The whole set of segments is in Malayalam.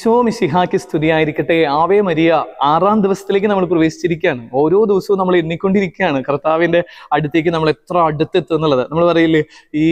ഈശോ മിശിഹാക്ക് സ്തുതിയായിരിക്കട്ടെ. ആവേ മരിയ ആറാം ദിവസത്തിലേക്ക് നമ്മൾ പ്രവേശിച്ചിരിക്കുകയാണ്. ഓരോ ദിവസവും നമ്മൾ എണ്ണിക്കൊണ്ടിരിക്കുകയാണ്. കർത്താവിന്റെ അടുത്തേക്ക് നമ്മൾ എത്ര അടുത്തെത്തും എന്നുള്ളത്. നമ്മൾ പറയില്ലേ ഈ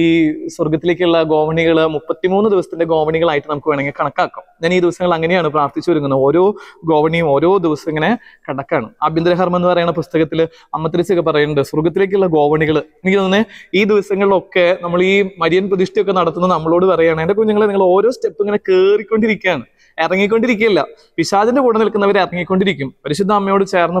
സ്വർഗത്തിലേക്കുള്ള ഗോവണികൾ മുപ്പത്തിമൂന്ന് ദിവസത്തിന്റെ ഗോവണികളായിട്ട് നമുക്ക് വേണമെങ്കിൽ കണക്കാക്കാം. ഞാൻ ഈ ദിവസങ്ങൾ അങ്ങനെയാണ് പ്രാർത്ഥിച്ചു വരുന്നത് ഓരോ ഗോവണിയും ഓരോ ദിവസം ഇങ്ങനെ കണക്കാണ്. ആഭ്യന്തരഹർമ്മം എന്ന് പറയുന്ന പുസ്തകത്തിൽ അമ്മത്തിരിച്ചൊക്കെ പറയുന്നുണ്ട് സ്വർഗത്തിലേക്കുള്ള ഗോവണികൾ എനിക്ക് തോന്നുന്നത് ഈ ദിവസങ്ങളിലൊക്കെ നമ്മൾ ഈ മരിയൻ പ്രതിഷ്ഠയൊക്കെ നടത്തുന്നത് നമ്മളോട് പറയുകയാണ്. എന്റെ കുഞ്ഞുങ്ങളെ നിങ്ങൾ ഓരോ സ്റ്റെപ്പ് ഇങ്ങനെ കയറിക്കൊണ്ടിരിക്കുകയാണ് ഇറങ്ങിക്കൊണ്ടിരിക്കുകയല്ല. പിശാചിന്റെ കൂടെ നിൽക്കുന്നവർ ഇറങ്ങിക്കൊണ്ടിരിക്കും. പരിശുദ്ധ അമ്മയോട് ചേർന്ന്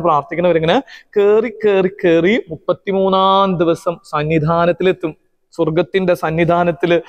പ്രാർത്ഥിക്കുന്നവരിങ്ങനെ കയറി കയറി കയറി മുപ്പത്തിമൂന്നാം ദിവസം സന്നിധാനത്തിലെത്തും. സ്വർഗത്തിന്റെ സന്നിധാനത്തിൽ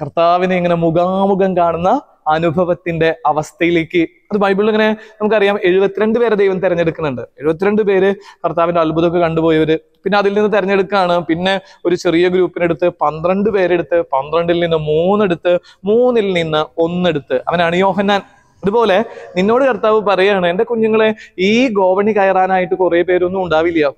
കർത്താവിനെ ഇങ്ങനെ മുഖാമുഖം കാണുന്ന അനുഭവത്തിന്റെ അവസ്ഥയിലേക്ക്. അത് ബൈബിളിൽ ഇങ്ങനെ നമുക്കറിയാം എഴുപത്തിരണ്ട് പേരെ ദൈവം തിരഞ്ഞെടുക്കുന്നുണ്ട്. എഴുപത്തിരണ്ട് പേര് കർത്താവിന്റെ അത്ഭുതമൊക്കെ കണ്ടുപോയവര്. പിന്നെ അതിൽ നിന്ന് തിരഞ്ഞെടുക്കുകയാണ്. പിന്നെ ഒരു ചെറിയ ഗ്രൂപ്പിനെടുത്ത് പന്ത്രണ്ട് പേരെടുത്ത് പന്ത്രണ്ടിൽ നിന്ന് മൂന്നെടുത്ത് മൂന്നിൽ നിന്ന് ഒന്നെടുത്ത്. അവനാണ് യോഹന്നാൻ. അതുപോലെ നിന്നോട് കർത്താവ് പറയാണ് എന്റെ കുഞ്ഞുങ്ങളെ ഈ ഗോവണി കയറാനായിട്ട് കുറെ പേരൊന്നും ഉണ്ടാവില്ല.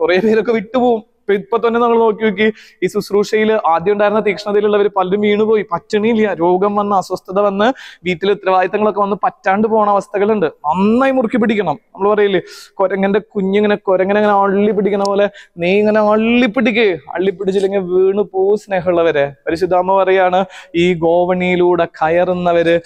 കുറെ പേരൊക്കെ വിട്ടുപോകും ഇപ്പൊ ഇപ്പൊ തന്നെ നമ്മൾ നോക്കി നോക്കി ഈ ശുശ്രൂഷയിൽ ആദ്യം ഉണ്ടായിരുന്ന തീക്ഷ്ണതയിലുള്ളവർ പലരും വീണുപോയി. പറ്റണിയില്ല രോഗം വന്ന് അസ്വസ്ഥത വന്ന് വീട്ടിലെ ഉത്തരവാദിത്തങ്ങളൊക്കെ വന്ന് പറ്റാണ്ട് പോണ അവസ്ഥകളുണ്ട്. നന്നായി മുറുക്കി പിടിക്കണം. നമ്മൾ പറയില്ലേ കൊരങ്ങന്റെ കുഞ്ഞിങ്ങനെ കൊരങ്ങനെ ഇങ്ങനെ അള്ളി പിടിക്കണ പോലെ നീ ഇങ്ങനെ അള്ളി പിടിക്ക്. അള്ളി പിടിച്ചില്ലെങ്കിൽ വീണു പോ സ്നേഹമുള്ളവരെ. പരിശുദ്ധാമ്മ പറയാണ് ഈ ഗോവണിയിലൂടെ കയറുന്നവര്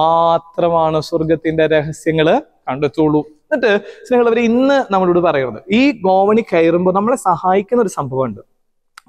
മാത്രമാണ് സ്വർഗത്തിന്റെ രഹസ്യങ്ങൾ കണ്ടെത്തുള്ളൂ. എന്നിട്ട് സ്നേഹമുള്ളവർ ഇന്ന് നമ്മളോട് പറയുന്നത്. ഈ ഗോവണി കയറുമ്പോൾ നമ്മളെ സഹായിക്കുന്ന ഒരു സംഭവമുണ്ട്.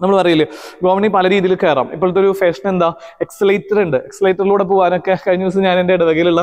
നമ്മൾ പറയില്ലേ ഗോവണി പല രീതിയിൽ കയറാം. ഇപ്പോഴത്തെ ഒരു ഫാഷൻ എന്താ? എക്സലേറ്റർ ഉണ്ട്. എക്സലേറ്ററിലൂടെ പോകാനൊക്കെ കഴിഞ്ഞ ദിവസം ഞാൻ എന്റെ ഇടവകയിലുള്ള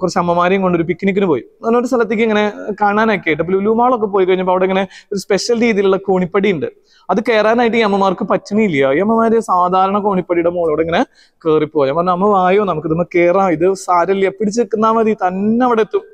കുറച്ച് അമ്മമാരെയും കൊണ്ട് ഒരു പിക്നിക്കിന് പോയി. അങ്ങനൊരു സ്ഥലത്തേക്ക് ഇങ്ങനെ കാണാനൊക്കെ ആയിട്ട് അപ്പോൾ ലുലുമാളൊക്കെ പോയി കഴിഞ്ഞപ്പോൾ അവിടെ ഇങ്ങനെ ഒരു സ്പെഷ്യൽ രീതിയിലുള്ള കോണിപ്പടി ഉണ്ട്. അത് കയറാനായിട്ട് ഈ അമ്മമാർക്ക് പറ്റണില്ല ഈ അമ്മമാര് സാധാരണ കോണിപ്പടിയുടെ മുകളോട് ഇങ്ങനെ കയറിപ്പോയി ഞാൻ പറഞ്ഞു അമ്മ വായോ നമുക്ക് ഇതുമ്മ കയറാം ഇത് സാരല്ല പിടിച്ച് നിൽക്കുന്നാ മതി. തന്നെ അവിടെ എത്തും.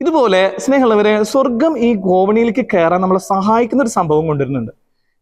ഇതുപോലെ സ്നേഹമുള്ളവരെ സ്വർഗം ഈ ഗോവണിയിലേക്ക് കയറാൻ നമ്മളെ സഹായിക്കുന്ന ഒരു സംഭവം കൊണ്ടുവരുന്നുണ്ട്.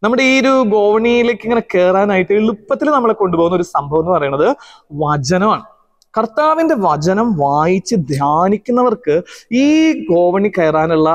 നമ്മുടെ ഈ ഒരു ഗോവണിയിലേക്ക് ഇങ്ങനെ കയറാനായിട്ട് എളുപ്പത്തിൽ നമ്മളെ കൊണ്ടുപോകുന്ന ഒരു സംഭവം എന്ന് പറയുന്നത് വചനമാണ്. കർത്താവിന്റെ വചനം വായിച്ച് ധ്യാനിക്കുന്നവർക്ക് ഈ ഗോവണി കയറാനുള്ള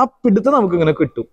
ആ പിടുത്തം നമുക്ക് ഇങ്ങനെ കിട്ടും.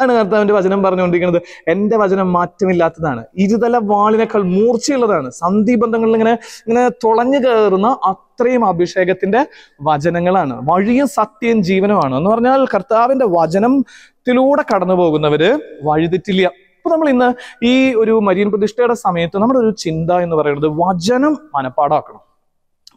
ആണ് കർത്താവിന്റെ വചനം പറഞ്ഞുകൊണ്ടിരിക്കുന്നത്. എന്റെ വചനം മാറ്റമില്ലാത്തതാണ്. ഇരുതല വാളിനേക്കാൾ മൂർച്ചയുള്ളതാണ്. സന്ധിബന്ധങ്ങളിൽ ഇങ്ങനെ ഇങ്ങനെ തുളഞ്ഞു കയറുന്ന അത്രയും അഭിഷേകത്തിന്റെ വചനങ്ങളാണ്. വഴിയും സത്യം ജീവനുമാണ്. എന്ന് പറഞ്ഞാൽ കർത്താവിന്റെ വചനത്തിലൂടെ കടന്നു പോകുന്നവര് വഴിതെറ്റില്ല. അപ്പൊ നമ്മൾ ഇന്ന് ഈ ഒരു മരിയൻ പ്രതിഷ്ഠയുടെ സമയത്ത് നമ്മുടെ ഒരു ചിന്ത എന്ന് പറയുന്നത് വചനം മനപ്പാടാക്കണം.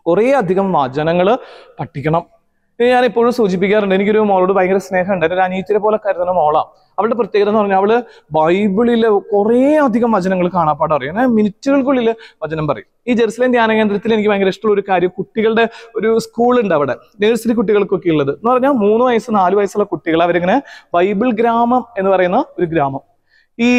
കുറേ അധികം വചനങ്ങൾ പഠിക്കണം. ഞാൻ എപ്പോഴും സൂചിപ്പിക്കാറുണ്ട്. എനിക്കൊരു മോളോട് ഭയങ്കര സ്നേഹമുണ്ട്. എന്റെ ഒരു പോലെ കരുതുന്ന മോളാണ് അവളുടെ പ്രത്യേകത എന്ന് പറഞ്ഞാൽ അവൾ ബൈബിളിലെ കുറേ അധികം വചനങ്ങൾ കാണാപ്പാടം അറിയാം മിനിറ്റുകൾക്കുള്ളിൽ വചനം പറയും. ഈ ജെറുസലേം ധ്യാന കേന്ദ്രത്തിൽ എനിക്ക് ഭയങ്കര ഇഷ്ടമുള്ള ഒരു കാര്യം കുട്ടികളുടെ ഒരു സ്കൂൾ ഉണ്ട് അവിടെ. നഴ്സറി കുട്ടികൾക്കൊക്കെ ഉള്ളത് എന്ന് പറഞ്ഞാൽ മൂന്ന് വയസ്സ് നാല് വയസ്സുള്ള കുട്ടികൾ അവരിങ്ങനെ ബൈബിൾ ഗ്രാമം എന്ന് പറയുന്ന ഒരു ഗ്രാമം. ഈ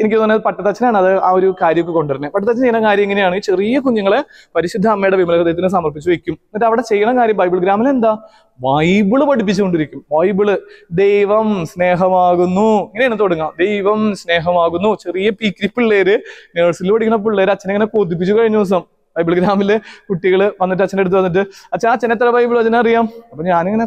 എനിക്ക് തോന്നുന്നത് പട്ടത്തച്ഛനാണ് അത് ആ ഒരു കാര്യമൊക്കെ കൊണ്ടുവരുന്നത്. പട്ടത്തച്ഛൻ ചെയ്യുന്ന കാര്യം എങ്ങനെയാണ് ചെറിയ കുഞ്ഞുങ്ങളെ പരിശുദ്ധ അമ്മയുടെ വിമലഹൃദയത്തിന് സമർപ്പിച്ച് വെക്കും എന്നിട്ട് അവിടെ ചെയ്യണ കാര്യം ബൈബിൾ ഗ്രാമിൽ എന്താ? ബൈബിൾ പഠിപ്പിച്ചുകൊണ്ടിരിക്കും. ബൈബിൾ ദൈവം സ്നേഹമാകുന്നു. ഇങ്ങനെയാണ് തുടങ്ങാം ദൈവം സ്നേഹമാകുന്നു. ചെറിയ പീക്കിരി പിള്ളേര് നേഴ്സിൽ പഠിക്കുന്ന പിള്ളേര് അച്ഛനെ ഇങ്ങനെ കൊതിപ്പിച്ചു കഴിഞ്ഞ ദിവസം. ബൈബിൾ ഗ്രാമിൽ കുട്ടികൾ വന്നിട്ട് അച്ഛന്റെ അടുത്ത് വന്നിട്ട് അച്ഛൻ അച്ഛൻ എത്ര ബൈബിൾ വചനം അറിയാം അപ്പൊ ഞാനിങ്ങനെ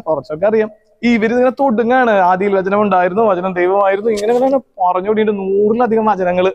കുറച്ചൊക്കെ അറിയാം. ഈ ഇവർ ഇങ്ങനെ തൊടുങ്ങാണ്. ആദിയിൽ വചനം ഉണ്ടായിരുന്നു വചനം ദൈവമായിരുന്നു ഇങ്ങനെ ഇങ്ങനെ പറഞ്ഞുകൊണ്ടിട്ട് നൂറിലധികം വചനങ്ങൾ.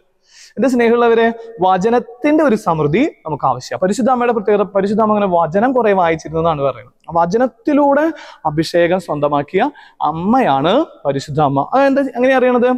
എന്റെ സ്നേഹമുള്ളവരെ വചനത്തിന്റെ ഒരു സമൃദ്ധി നമുക്ക് ആവശ്യമാണ്. പരിശുദ്ധ അമ്മയുടെ പ്രത്യേകത പരിശുദ്ധ അമ്മ അങ്ങനെ വചനം കുറെ വായിച്ചിരുന്നതാണ് പറയുന്നത്. വചനത്തിലൂടെ അഭിഷേകം സ്വന്തമാക്കിയ അമ്മയാണ് പരിശുദ്ധ അമ്മ അതെന്താ എങ്ങനെ അറിയണത്?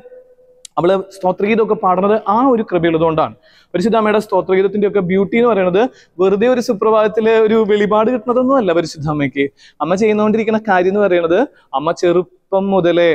അവൾ സ്തോത്രഗീതമൊക്കെ പാടുന്നത് ആ ഒരു കൃപയുള്ളതുകൊണ്ടാണ്. പരിശുദ്ധ അമ്മയുടെ സ്തോത്രഗീതത്തിന്റെ ഒക്കെ ബ്യൂട്ടി എന്ന് പറയുന്നത് വെറുതെ ഒരു സുപ്രഭാതത്തിലെ ഒരു വെളിപാട് കിട്ടുന്നതൊന്നും അല്ല പരിശുദ്ധ അമ്മയ്ക്ക് അമ്മ ചെയ്യുന്നുകൊണ്ടിരിക്കുന്ന കാര്യം എന്ന് പറയുന്നത് അമ്മ ചെറുപ്പം മുതലേ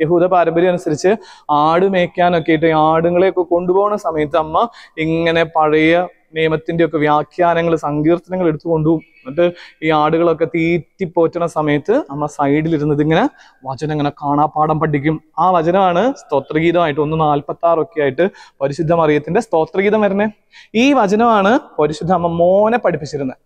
യഹൂദ പാരമ്പര്യം അനുസരിച്ച് ആട് മേയ്ക്കാനൊക്കെ ആയിട്ട് ആടുകളെയൊക്കെ കൊണ്ടുപോകുന്ന സമയത്ത് അമ്മ ഇങ്ങനെ പഴയ നിയമത്തിന്റെ ഒക്കെ വ്യാഖ്യാനങ്ങൾ സങ്കീർത്തനങ്ങൾ എടുത്തുകൊണ്ടു എന്നിട്ട് ഈ ആടുകളൊക്കെ തീറ്റി പോറ്റുന്ന സമയത്ത് അമ്മ സൈഡിലിരുന്നത് ഇങ്ങനെ വചനം ഇങ്ങനെ കാണാപ്പാടം പഠിക്കും. ആ വചനമാണ് സ്തോത്രഗീതമായിട്ട് ഒന്ന് നാൽപ്പത്തി ആറൊക്കെ ആയിട്ട് പരിശുദ്ധ മറിയത്തിന്റെ സ്തോത്രഗീതം വരുന്നത് ഈ വചനമാണ് പരിശുദ്ധ അമ്മ മോനെ പഠിപ്പിച്ചിരുന്നത്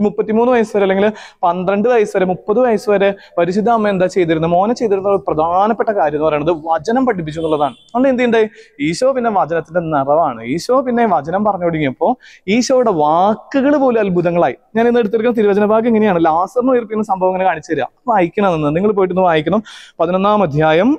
മുപ്പത്തിമൂന്ന് വയസ്സ് വരെ അല്ലെങ്കിൽ പന്ത്രണ്ട് വയസ്സ് വരെ മുപ്പത് വയസ്സ് വരെ പരിശുദ്ധ അമ്മ എന്താ ചെയ്തിരുന്നത് മോനെ ചെയ്തിരുന്ന ഒരു പ്രധാനപ്പെട്ട കാര്യം എന്ന് പറയുന്നത് വചനം പഠിപ്പിച്ചു എന്നുള്ളതാണ്. അതുകൊണ്ട് എന്ത് ചെയ്യണ്ടേ? ഈശോ പിന്നെ വചനത്തിന്റെ നിറവാണ്. ഈശോ പിന്നെ വചനം പറഞ്ഞു തുടങ്ങിയപ്പോൾ ഈശോയുടെ വാക്കുകൾ പോലും അത്ഭുതങ്ങളായി. ഞാൻ ഇന്ന് എടുത്തിരിക്കുന്ന തിരുവചന ഭാഗം ഇങ്ങനെയാണ്. ലാസറിന് ഉയർപ്പിക്കുന്ന സംഭവം ഇങ്ങനെ കാണിച്ചു തരിക വായിക്കണമെന്ന് നിങ്ങൾ പോയിട്ട് വായിക്കണം. പതിനൊന്നാം അധ്യായം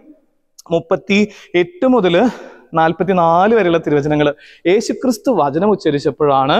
മുപ്പത്തി എട്ട് മുതൽ നാൽപ്പത്തിനാല് വരെയുള്ള തിരുവചനങ്ങൾ. യേശുക്രിസ്തു വചനം ഉച്ചരിച്ചപ്പോഴാണ്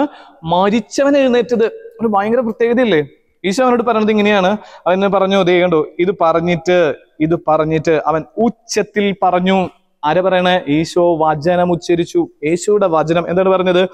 മരിച്ചവൻ എഴുന്നേറ്റത്. ഒരു ഭയങ്കര പ്രത്യേകതയില്ലേ? ഈശോ അവനോട് പറഞ്ഞത് ഇങ്ങനെയാണ്. അവന് പറഞ്ഞു ദേ കണ്ടോ ഇത് പറഞ്ഞിട്ട് ഇത് പറഞ്ഞിട്ട് അവൻ ഉച്ചത്തിൽ പറഞ്ഞു. ആരെ പറയണേ? ഈശോ വചനം ഉച്ചരിച്ചു. യേശുവിടെ വചനം എന്താണ് പറഞ്ഞത്?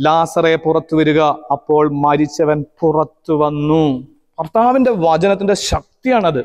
ലാസറെ പുറത്തു വരിക. അപ്പോൾ മരിച്ചവൻ പുറത്തു വന്നു. കർത്താവിന്റെ വചനത്തിന്റെ ശക്തിയാണത്.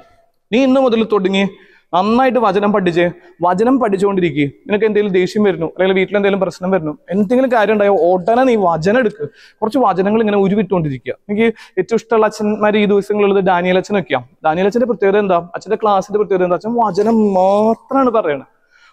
നീ ഇന്നു മുതൽ തുടങ്ങി. നന്നായിട്ട് വചനം പഠിച്ച് വചനം പഠിച്ചുകൊണ്ടിരിക്കുക നിനക്ക് എന്തെങ്കിലും ദേഷ്യം വരുന്നു അല്ലെങ്കിൽ വീട്ടിൽ എന്തെങ്കിലും പ്രശ്നം വരുന്നു എന്തെങ്കിലും കാര്യം ഉണ്ടായോ ഉടനെ നീ വചനം എടുക്കുക കുറച്ച് വചനങ്ങൾ ഇങ്ങനെ ഉരുവിട്ടുകൊണ്ടിരിക്കുക എനിക്ക് ഏറ്റവും ഇഷ്ടമുള്ള അച്ഛന്മാർ ഈ ദിവസങ്ങളുള്ളത് ഡാനിയൽ അച്ഛനൊക്കെയാണ് ഡാനിയൽ അച്ഛന്റെ പ്രത്യേകത എന്താ? അച്ഛന്റെ ക്ലാസ്സിന്റെ പ്രത്യേകത എന്താ? അച്ഛൻ വചനം മാത്രമാണ് പറയണത്.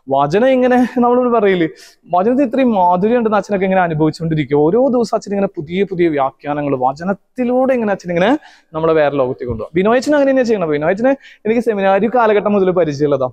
വചനം ഇങ്ങനെ നമ്മളോട് പറയില്ലേ? വചനത്തിൽ ഇത്രയും മാധുര്യം ഉണ്ടെന്ന് അച്ഛനൊക്കെ ഇങ്ങനെ അനുഭവിച്ചുകൊണ്ടിരിക്കുക ഓരോ ദിവസം അച്ഛൻ ഇങ്ങനെ പുതിയ പുതിയ വ്യാഖ്യാനങ്ങൾ വചനത്തിലൂടെ ഇങ്ങനെ അച്ഛൻ ഇങ്ങനെ നമ്മളെ വേറെ ലോകത്തേക്ക് കൊണ്ടുപോകും. ബിനോയച്ചൻ അങ്ങനെ തന്നെയാണ് ചെയ്യണം ബിനോയച്ചനെ എനിക്ക് സെമിനാരി കാലഘട്ടം മുതൽ പരിചയമുള്ളതാ.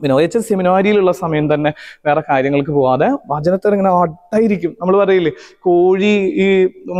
ബിനോയച്ചൻ സെമിനാരിയിലുള്ള സമയം തന്നെ വേറെ കാര്യങ്ങൾക്ക് പോവാതെ വചനത്തിൽ ഇങ്ങനെ ഒട്ടയിരിക്കും നമ്മൾ പറയില്ലേ കോഴി ഈ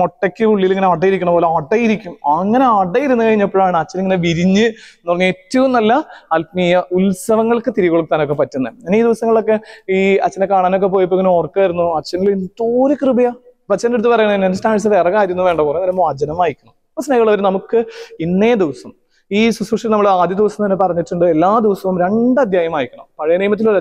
മുട്ടയ്ക്ക് ഉള്ളിൽ ഇങ്ങനെ അടയിരിക്കണ പോലെ അടയിരിക്കും. അങ്ങനെ അടയിരുന്ന് കഴിഞ്ഞപ്പോഴാണ് അച്ഛൻ ഇങ്ങനെ വിരിഞ്ഞ് എന്ന് പറഞ്ഞ ഏറ്റവും നല്ല ആത്മീയ ഉത്സവങ്ങൾക്ക് തിരികൊളുത്താനൊക്കെ പറ്റുന്നത്. ഇനി ഈ ദിവസങ്ങളൊക്കെ ഈ അച്ഛനെ കാണാനൊക്കെ പോയപ്പോ ഇങ്ങനെ ഓർക്കായിരുന്നു അച്ഛനിൽ എന്തോരം കൃപയാ. അച്ഛന്റെ അടുത്ത് പറയണേ എന്റെ സ്റ്റാൻസ് വേറെ കാര്യമൊന്നും വേണ്ട കുറെ നേരം വചനം വായിക്കണം. സ്നേഹമുള്ളവർ നമുക്ക് ഇന്നേ ദിവസം ഈ ശുശ്രൂഷ നമ്മൾ ആദ്യ ദിവസം തന്നെ പറഞ്ഞിട്ടുണ്ട് എല്ലാ ദിവസവും രണ്ട് അധ്യായം വായിക്കണം. പഴയ നിയമത്തിൽ ഒരു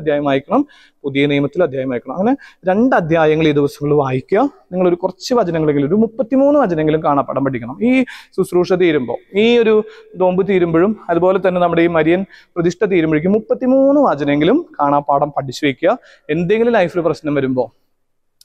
അധ്യായം വായിക്കണം പുതിയ നിയമത്തിൽ അധ്യായം വായിക്കണം. അങ്ങനെ രണ്ട് അധ്യായങ്ങൾ ഈ ദിവസങ്ങളിൽ വായിക്കുക. നിങ്ങൾ ഒരു കുറച്ച് വചനങ്ങളെങ്കിലും ഒരു മുപ്പത്തിമൂന്ന് വചനങ്ങളും കാണാപ്പാടം പഠിക്കണം. ഈ ശുശ്രൂഷ തീരുമ്പോൾ ഈ ഒരു നോമ്പ് തീരുമ്പോഴും അതുപോലെ തന്നെ നമ്മുടെ ഈ മരിയൻ പ്രതിഷ്ഠ തീരുമ്പോഴേക്കും മുപ്പത്തിമൂന്ന് വചനങ്ങളും കാണാപ്പാടം പഠിച്ചു വെക്കുക എന്തെങ്കിലും ലൈഫിൽ പ്രശ്നം വരുമ്പോൾ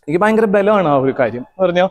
എനിക്ക് ഭയങ്കര ബലമാണ് ആ ഒരു കാര്യം. എന്ന് പറഞ്ഞാൽ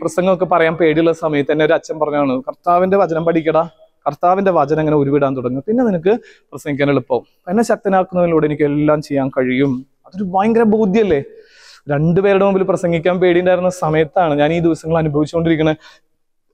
പ്രസംഗമൊക്കെ പറയാൻ പേടിയുള്ള സമയത്ത് തന്നെ ഒരു അച്ഛൻ പറഞ്ഞാണ് കർത്താവിന്റെ വചനം പഠിക്കടാ. കർത്താവിന്റെ വചനം ഇങ്ങനെ ഉരുവിടാൻ തുടങ്ങും. പിന്നെ നിനക്ക് പ്രസംഗിക്കാൻ എളുപ്പം. എന്നെ ശക്തനാക്കുന്നതിലൂടെ എനിക്ക് എല്ലാം ചെയ്യാൻ കഴിയും. അതൊരു ഭയങ്കര ബോധ്യല്ലേ? രണ്ടുപേരുടെ മുമ്പിൽ പ്രസംഗിക്കാൻ പേടിയുണ്ടായിരുന്ന സമയത്താണ് ഞാൻ ഈ ദിവസങ്ങൾ അനുഭവിച്ചുകൊണ്ടിരിക്കുന്നത്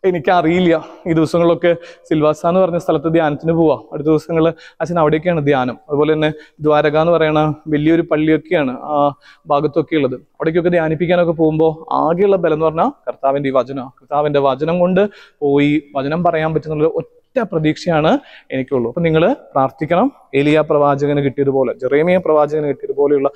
എനിക്കറിയില്ല. ഈ ദിവസങ്ങളിലൊക്കെ സിൽവാസ എന്ന് പറഞ്ഞ സ്ഥലത്ത് ധ്യാനത്തിന് പോവാം. അടുത്ത ദിവസങ്ങളിൽ അച്ഛൻ അവിടെയൊക്കെയാണ് ധ്യാനം. അതുപോലെ തന്നെ ദ്വാരക എന്ന് പറയുന്ന വലിയൊരു പള്ളിയൊക്കെയാണ് ആ ഭാഗത്തൊക്കെ ഉള്ളത്. അവിടേക്കൊക്കെ ധ്യാനിപ്പിക്കാനൊക്കെ പോകുമ്പോൾ ആകെയുള്ള ബലം എന്ന് പറഞ്ഞാൽ കർത്താവിന്റെ ഈ വചനം. കർത്താവിന്റെ വചനം കൊണ്ട് പോയി വചനം പറയാൻ പറ്റുന്ന ഒറ്റ പ്രതീക്ഷയാണ് എനിക്കുള്ളൂ. അപ്പൊ നിങ്ങൾ പ്രാർത്ഥിക്കണം. എലിയ പ്രവാചകന് കിട്ടിയതുപോലെ ജെറേമിയ പ്രവാചകന് കിട്ടിയതുപോലെയുള്ള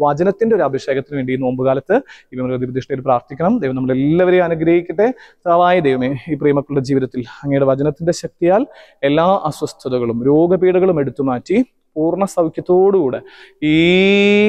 വചനത്തിന്റെ ഒരു അഭിഷേകത്തിന് വേണ്ടി ഈ നോമ്പുകാലത്ത് ഈ പ്രതിഷ്ഠയിൽ പ്രാർത്ഥിക്കണം. ദൈവം നമ്മൾ എല്ലാവരെയും അനുഗ്രഹിക്കട്ടെ. സവായ ദൈവമേ ഈ പ്രിയമക്കളുടെ ജീവിതത്തിൽ അങ്ങയുടെ വചനത്തിന്റെ ശക്തിയാൽ എല്ലാ അസ്വസ്ഥതകളും രോഗപീഠകളും എടുത്തു മാറ്റി പൂർണ സൗഖ്യത്തോടുകൂടെ ഈ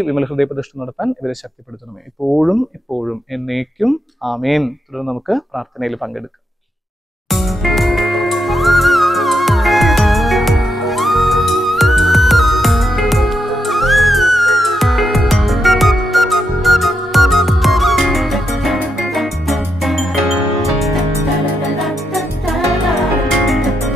വിമല ഹൃദയ പ്രതിഷ്ഠ നടത്താൻ ഇവരെ ശക്തിപ്പെടുത്തണമേ. ഇപ്പോഴും എപ്പോഴും എന്നേക്കും ആമേൻ. തുടർന്ന് നമുക്ക് പ്രാർത്ഥനയിൽ പങ്കെടുക്കാം.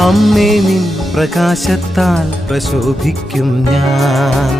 അമ്മേ നിൻ പ്രകാശത്താൽ പ്രശോഭിക്കും ഞാൻ.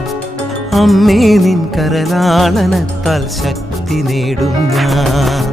അമ്മേ നിൻ കരലാളനത്താൽ ശക്തി നേടും ഞാൻ.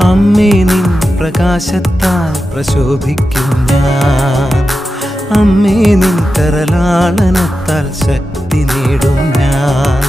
അമ്മേ നിൻ പ്രകാശത്താൽ പ്രശോഭിക്കും ഞാൻ. അമ്മേ നിൻ കരലാളനത്താൽ ശക്തി നേടും ഞാൻ.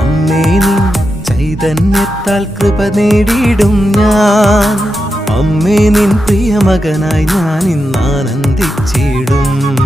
അമ്മേ നിൻ ചൈതന്യത്താൽ കൃപ നേടിയിടും ഞാൻ. അമ്മേ നിൻ പ്രിയ മകനായി ഞാൻ ഇന്ന് ആനന്ദിച്ചിടും.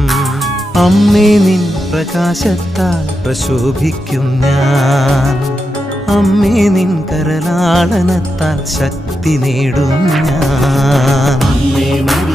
അമ്മേ നിൻ പ്രകാശത്താൽ പ്രശോഭിക്കും ഞാൻ. അമ്മേ നിൻ കരലാളനത്താൽ ശക്തി നേടും ഞാൻ. അമ്മേ അമ്മേ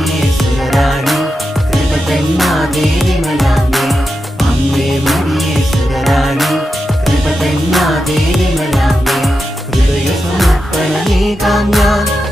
ഞാൻ.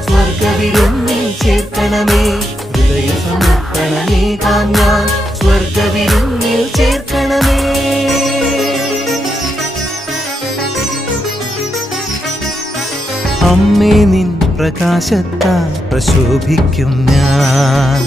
സ്വർഗവിരുന്നിൽ ചേർക്കണമേ. ഹൃദയ സമർപ്പണമേകാം ഞാൻ സ്വർഗവിരുന്നിൽ ചേർക്കണമേ. അമ്മേ നിൻ പ്രകാശത്താൽ പ്രശോഭിക്കും ഞാൻ.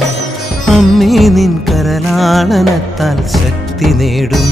അമ്മേ നിൻ കരലാളനത്താൽ ശക്തി നേടും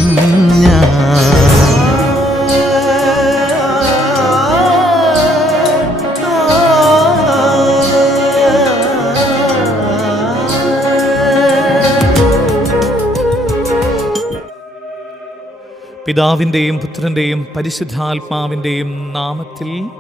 പിതാവിന്റെയും പുത്രന്റെയും പരിശുദ്ധാത്മാവിന്റെയും നാമത്തിൽ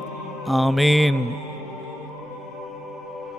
ആമേൻ.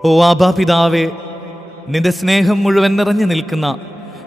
ഓ ആബാ പിതാവേ നിന്റെ സ്നേഹം മുഴുവൻ നിറഞ്ഞു നിൽക്കുന്ന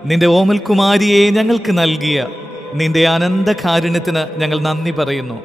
നിന്റെ ഓമൽകുമാരിയെ ഞങ്ങൾക്ക് നൽകിയ നിന്റെ അനന്തകാരുണ്യത്തിന് ഞങ്ങൾ നന്ദി പറയുന്നു.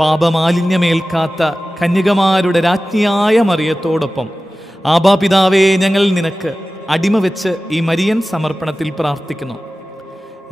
പാപമാലിന്യമേൽക്കാത്ത കന്യകമാരുടെ രാജ്ഞിയായ മറിയത്തോടൊപ്പം ആബാ പിതാവേ ഞങ്ങൾ നിനക്ക് അടിമ വെച്ച് ഈ മരിയൻ സമർപ്പണത്തിൽ പ്രാർത്ഥിക്കുന്നു.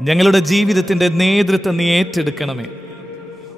ഞങ്ങളുടെ ജീവിതത്തിന്റെ നേതൃത്വം നീ ഏറ്റെടുക്കണമേ.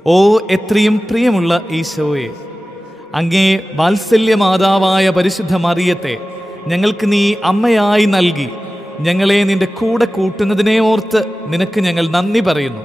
ഓ എത്രയും പ്രിയമുള്ള ഈശോയെ അങ്ങേ വാത്സല്യ മാതാവായ പരിശുദ്ധ മറിയത്തെ ഞങ്ങൾക്ക് നീ അമ്മയായി നൽകി. ഞങ്ങളെ നിന്റെ കൂടെ കൂട്ടുന്നതിനെ ഓർത്ത് നിനക്ക് ഞങ്ങൾ നന്ദി പറയുന്നു.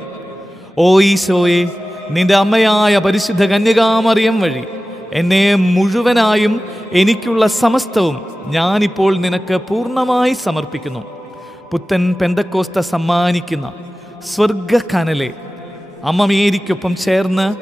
ഓ ഈശോയെ നിന്റെ അമ്മയായ പരിശുദ്ധ കന്യകാമറിയം വഴി എന്നെ മുഴുവനായും എനിക്കുള്ള സമസ്തവും ഞാനിപ്പോൾ നിനക്ക് പൂർണമായി സമർപ്പിക്കുന്നു. പുത്തൻ പെന്തക്കോസ്ത സമ്മാനിക്കുന്ന സ്വർഗക്കനലെ അമ്മ മേരിക്കൊപ്പം ചേർന്ന്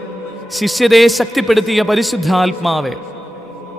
ശിഷ്യരെ ശക്തിപ്പെടുത്തിയ പരിശുദ്ധാത്മാവെ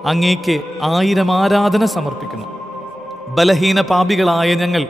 അങ്ങേക്ക് ആയിരം ആരാധന സമർപ്പിക്കുന്നു. ബലഹീന പാപികളായ ഞങ്ങൾ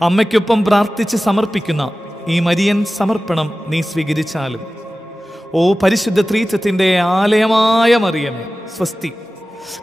അമ്മയ്ക്കൊപ്പം പ്രാർത്ഥിച്ച് സമർപ്പിക്കുന്ന ഈ മരിയൻ സമർപ്പണം നീ സ്വീകരിച്ചാലും. ഓ പരിശുദ്ധ ത്രീത്വത്തിന്റെ ആലയമായ മറിയമേ സ്വസ്തി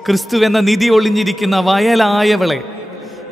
ക്രിസ്തു എന്ന നിധി ഒളിഞ്ഞിരിക്കുന്ന വയലായവളെ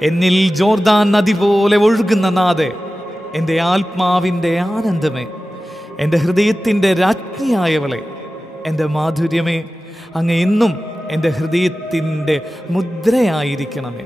എന്നിൽ ജോർദാൻ നദി പോലെ ഒഴുകുന്ന നാഥെ എന്റെ ആത്മാവിന്റെ ആനന്ദമേ എന്റെ ഹൃദയത്തിന്റെ രാജ്ഞിയായവളെ എന്റെ മാധുര്യമേ അങ്ങ് എന്നും എന്റെ ഹൃദയത്തിന്റെ മുദ്രയായിരിക്കണമേ.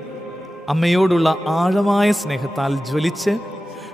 അമ്മയോടുള്ള ആഴമായ സ്നേഹത്താൽ ജ്വലിച്ച്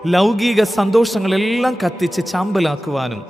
ലൗകിക സന്തോഷങ്ങളെല്ലാം കത്തിച്ച് ചാമ്പലാക്കുവാനും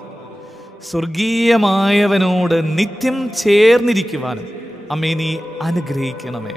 സ്വർഗീയമായവനോട് നിത്യം ചേർന്നിരിക്കുവാനും അമ്മേ നീ അനുഗ്രഹിക്കണമേ.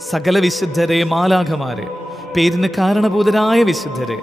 സകല വിശുദ്ധരെ മാലാഖമാരെ പേരിന് കാരണഭൂതരായ വിശുദ്ധരെ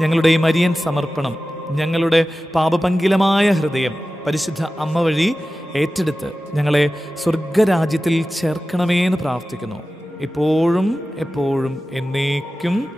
ഞങ്ങളുടെ ഈ മരിയൻ സമർപ്പണം ഞങ്ങളുടെ പാപപങ്കിലമായ ഹൃദയം പരിശുദ്ധ അമ്മ വഴി ഏറ്റെടുത്ത് ഞങ്ങളെ സ്വർഗരാജ്യത്തിൽ ചേർക്കണമേ എന്ന് പ്രാർത്ഥിക്കുന്നു. ഇപ്പോഴും എപ്പോഴും എന്നേക്കും.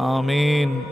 ആമേൻ.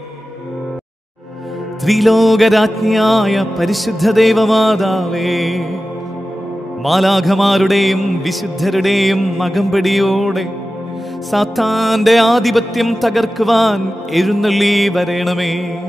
ത്രിലോകരാജ്ഞിയായ പരിശുദ്ധ ദൈവമാതാവേ മാലാഖമാരുടെയും വിശുദ്ധരുടെയും അകമ്പടിയോടെ സാത്താന്റെ ആധിപത്യം തകർക്കുവാൻ എഴുന്നള്ളി വരേണമേ.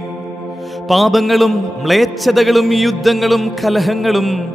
പാപങ്ങളും മ്ലേച്ഛതകളും യുദ്ധങ്ങളും കലഹങ്ങളും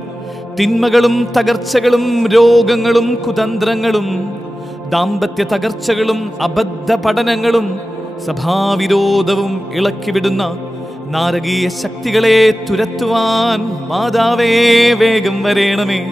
തിന്മകളും തകർച്ചകളും രോഗങ്ങളും കുതന്ത്രങ്ങളും ദാമ്പത്യ തകർച്ചകളും അബദ്ധ പഠനങ്ങളും സഭാവിരോധവും ഇളക്കിവിടുന്ന നാരകീയ ശക്തികളെ തുരത്തുവാൻ മാതാവേ വേഗം വരേണമേ.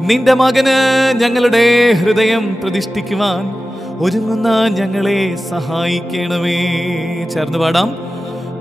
നിന്റെ മകന് ഞങ്ങളുടെ ഹൃദയം പ്രതിഷ്ഠിക്കുവാൻ ഒരുങ്ങുന്ന ഞങ്ങളെ സഹായിക്കണമേ. ചേർന്ന് പാടാം.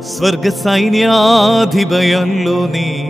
സ്വർഗസൈന്യാധിപയല്ലോ നീ.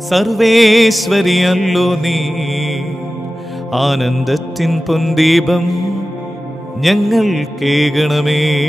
സർവേശ്വരിയല്ലോ നീ. ആനന്ദത്തിൻ പൊന്തീപം ഞങ്ങൾ കേകണമേ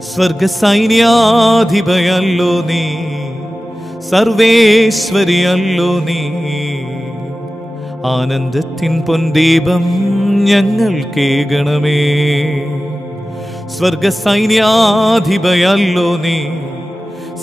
സ്വർഗസൈന്യാധിപയല്ലോ നീ. സർവേശ്വരിയല്ലോ നീ. ആനന്ദത്തിൻ പൊൻദീപം ഞങ്ങൾ കേകണമേ സ്വർഗസൈന്യാധിപയല്ലോ നീ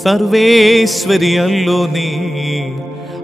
സർവേശ്വരിയല്ലോ നീ.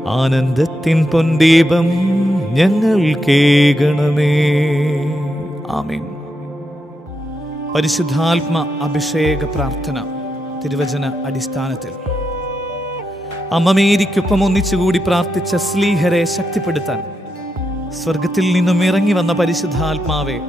ആനന്ദത്തിൻ പൊൻദീപം ഞങ്ങൾ കേകണമേ ആമീൻ. പരിശുദ്ധാത്മ അഭിഷേക പ്രാർത്ഥന തിരുവചന അടിസ്ഥാനത്തിൽ. അമ്മമേരിക്കൊപ്പം ഒന്നിച്ചുകൂടി പ്രാർത്ഥിച്ച സ്ലീഹരെ ശക്തിപ്പെടുത്താൻ സ്വർഗത്തിൽ നിന്നും ഇറങ്ങി വന്ന പരിശുദ്ധാത്മാവെ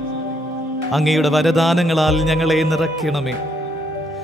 അങ്ങയുടെ വരദാനങ്ങളാൽ ഞങ്ങളെ നിറയ്ക്കണമേ.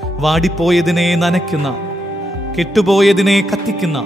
വാടിപ്പോയതിനെ നനയ്ക്കുന്ന കെട്ടുപോയതിനെ കത്തിക്കുന്ന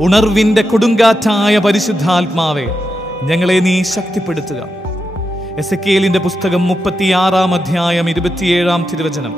ഉണർവിന്റെ കൊടുങ്കാറ്റായ പരിശുദ്ധാത്മാവെ ഞങ്ങളെ നീ ശക്തിപ്പെടുത്തുക. എസ് എ പുസ്തകം മുപ്പത്തിയാറാം അധ്യായം ഇരുപത്തിയേഴാം തിരുവചനം.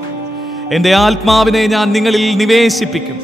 എന്റെ ആത്മാവിനെ ഞാൻ നിങ്ങളിൽ നിവേശിപ്പിക്കും.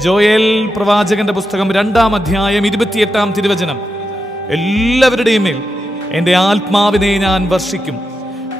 ജോയൽ പ്രവാചകന്റെ പുസ്തകം രണ്ടാം അധ്യായം ഇരുപത്തിയെട്ടാം തിരുവചനം. എല്ലാവരുടെയും മേൽ എന്റെ ആത്മാവിനെ ഞാൻ വർഷിക്കും.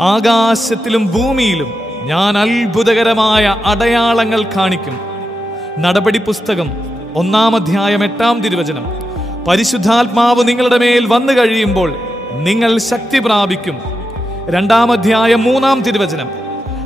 ആകാശത്തിലും ഭൂമിയിലും ഞാൻ അത്ഭുതകരമായ അടയാളങ്ങൾ കാണിക്കും. നടപടി പുസ്തകം ഒന്നാം അധ്യായം എട്ടാം തിരുവചനം. പരിശുദ്ധാത്മാവ് നിങ്ങളുടെ മേൽ വന്നു കഴിയുമ്പോൾ നിങ്ങൾ ശക്തി പ്രാപിക്കും. രണ്ടാം അധ്യായം മൂന്നാം തിരുവചനം.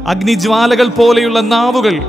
അഗ്നിജ്വാലകൾ പോലെയുള്ള നാവുകൾ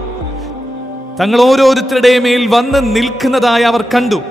തങ്ങൾ ഓരോരുത്തരുടെ മേൽ വന്ന് നിൽക്കുന്നതായി അവർ കണ്ടു.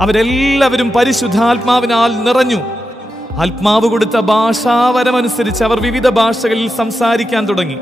അവരെല്ലാവരും പരിശുദ്ധാത്മാവിനാൽ നിറഞ്ഞു. ആത്മാവ് കൊടുത്ത ഭാഷാവരമനുസരിച്ച് അവർ വിവിധ ഭാഷകളിൽ സംസാരിക്കാൻ തുടങ്ങി.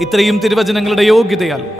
ഇത്രയും തിരുവചനങ്ങളുടെ യോഗ്യതയാൽ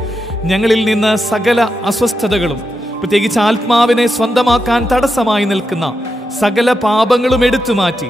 ഞങ്ങളിൽ നിന്ന് സകല അസ്വസ്ഥതകളും പ്രത്യേകിച്ച് ആത്മാവിനെ സ്വന്തമാക്കാൻ തടസ്സമായി നിൽക്കുന്ന സകല പാപങ്ങളും എടുത്തു മാറ്റി.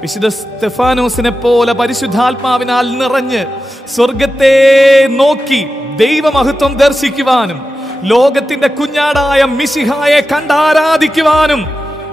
വിശുദ്ധ സ്തെഫാനോസിനെ പോലെ പരിശുദ്ധാത്മാവിനാൽ നിറഞ്ഞ് സ്വർഗത്തെ നോക്കി ദൈവമഹത്വം ദർശിക്കുവാനും ലോകത്തിന്റെ കുഞ്ഞാടായ മിശിഹായെ കണ്ടാരാധിക്കുവാനും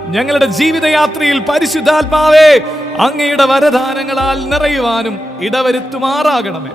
ഞങ്ങളുടെ ജീവിതയാത്രയിൽ പരിശുദ്ധാത്മാവേ അങ്ങയുടെ വരദാനങ്ങളാൽ നിറയുവാനും ഇടവരുത്തുമാറാകണമേ.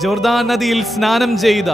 ജോർദാൻ നദിയിൽ സ്നാനം ചെയ്ത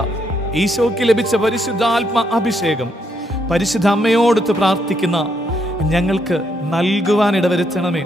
ഈശോയ്ക്ക് ലഭിച്ച പരിശുദ്ധാത്മ അഭിഷേകം പരിശുദ്ധ അമ്മയോടൊത്ത് പ്രാർത്ഥിക്കുന്ന ഞങ്ങൾക്ക് നൽകുവാൻ ഇടവരുത്തണമേ.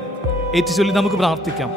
ഏറ്റുചൊല്ലി നമുക്ക് പ്രാർത്ഥിക്കാം.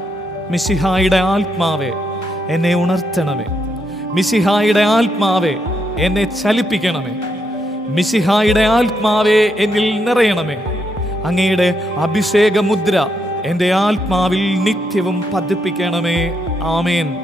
മിശിഹായുടെ ആത്മാവേ എന്നെ ഉണർത്തണമേ. മിശിഹായുടെ ആത്മാവേ എന്നെ ചലിപ്പിക്കണമേ. മിശിഹായുടെ ആത്മാവേ എന്നിൽ നിറയണമേ. അങ്ങയുടെ അഭിഷേക മുദ്ര എന്റെ ആത്മാവിൽ നിത്യവും പതിപ്പിക്കണമേ. ആമേൻ.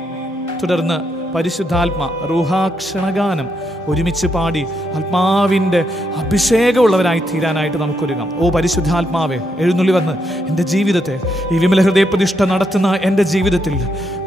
തുടർന്ന് പരിശുദ്ധാത്മ റൂഹാക്ഷണഗാനം ഒരുമിച്ച് പാടി ആത്മാവിന്റെ അഭിഷേകമുള്ളവരായി തീരാനായിട്ട് നമുക്കൊരുങ്ങാം. ഓ പരിശുദ്ധാത്മാവേ എഴുന്നള്ളി വന്ന് എന്റെ ജീവിതത്തെ ഈ വിമല ഹൃദയപ്രതിഷ്ഠ നടത്തുന്ന എന്റെ ജീവിതത്തിൽ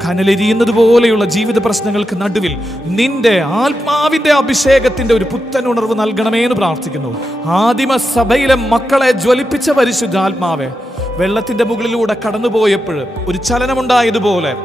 കനലെരിയുന്നത് പോലെയുള്ള ജീവിത പ്രശ്നങ്ങൾക്ക് നടുവിൽ നിന്റെ ആത്മാവിന്റെ അഭിഷേകത്തിന്റെ ഒരു പുത്തൻ ഉണർവ് നൽകണമേ എന്ന് പ്രാർത്ഥിക്കുന്നു. ആദിമ സഭയിലെ മക്കളെ ജ്വലിപ്പിച്ച പരിശുദ്ധാത്മാവേ വെള്ളത്തിന്റെ മുകളിലൂടെ കടന്നുപോയപ്പോൾ ഒരു ചലനമുണ്ടായതുപോലെ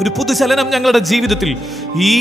ഒരു പുതുചലനം ഞങ്ങളുടെ ജീവിതത്തിൽ. ഈ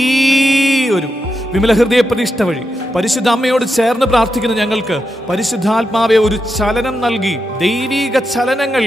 ഒരു വിമല ഹൃദയ പ്രതിഷ്ഠ വഴി പരിശുദ്ധ അമ്മയോട് ചേർന്ന് പ്രാർത്ഥിക്കുന്ന ഞങ്ങൾക്ക് പരിശുദ്ധാത്മാവെ ഒരു ചലനം നൽകി ദൈവീക ചലനങ്ങൾ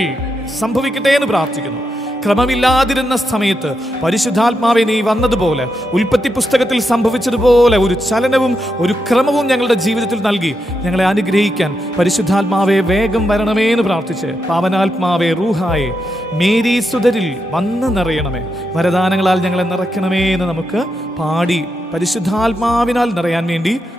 സംഭവിക്കട്ടെ എന്ന് പ്രാർത്ഥിക്കുന്നു. ക്രമമില്ലാതിരുന്ന സമയത്ത് പരിശുദ്ധാത്മാവെ നീ വന്നതുപോലെ ഉൽപ്പത്തി പുസ്തകത്തിൽ സംഭവിച്ചതുപോലെ ഒരു ചലനവും ഒരു ക്രമവും ഞങ്ങളുടെ ജീവിതത്തിൽ നൽകി. ഞങ്ങളെ അനുഗ്രഹിക്കാൻ പരിശുദ്ധാത്മാവെ വേഗം വരണമേ എന്ന് പ്രാർത്ഥിച്ച് പാവനാത്മാവെ റൂഹായെ മേരി സുതരിൽ വന്ന് നിറയണമേ. വരദാനങ്ങളാൽ ഞങ്ങളെ നിറയ്ക്കണമേ എന്ന് നമുക്ക് പാടി പരിശുദ്ധാത്മാവിനാൽ നിറയാൻ വേണ്ടി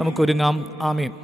നമുക്കൊരുങ്ങാം ആമേൻ.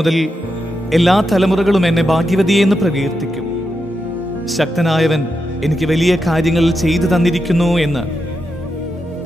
മുതൽ എല്ലാ തലമുറകളും എന്നെ ഭാഗ്യവതിയെന്ന് പ്രകീർത്തിക്കും. ശക്തനായവൻ എനിക്ക് വലിയ കാര്യങ്ങൾ ചെയ്തു തന്നിരിക്കുന്നു എന്ന്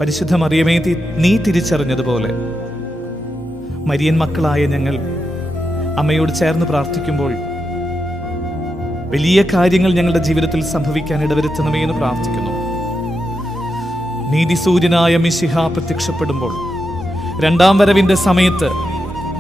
പരിശുദ്ധ മറിയമേ നീ തിരിച്ചറിഞ്ഞതുപോലെ. മരിയൻ മക്കളായ ഞങ്ങൾ അമ്മയോട് ചേർന്ന് പ്രാർത്ഥിക്കുമ്പോൾ വലിയ കാര്യങ്ങൾ ഞങ്ങളുടെ ജീവിതത്തിൽ സംഭവിക്കാൻ ഇടവരുത്തണമേ എന്ന് പ്രാർത്ഥിക്കുന്നു. നീതി നീതിസൂര്യനായ മിശിഹ പ്രത്യക്ഷപ്പെടുമ്പോൾ രണ്ടാം വരവിന്റെ സമയത്ത്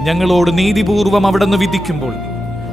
ഞങ്ങളോട് നീതിപൂർവം അവിടെ നിന്ന് വിധിക്കുമ്പോൾ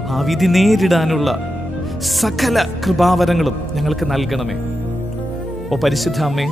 ആ വിധി നേരിടാനുള്ള സകല കൃപാവരങ്ങളും ഞങ്ങൾക്ക് നൽകണമേ. ഓ പരിശുദ്ധ അമ്മേ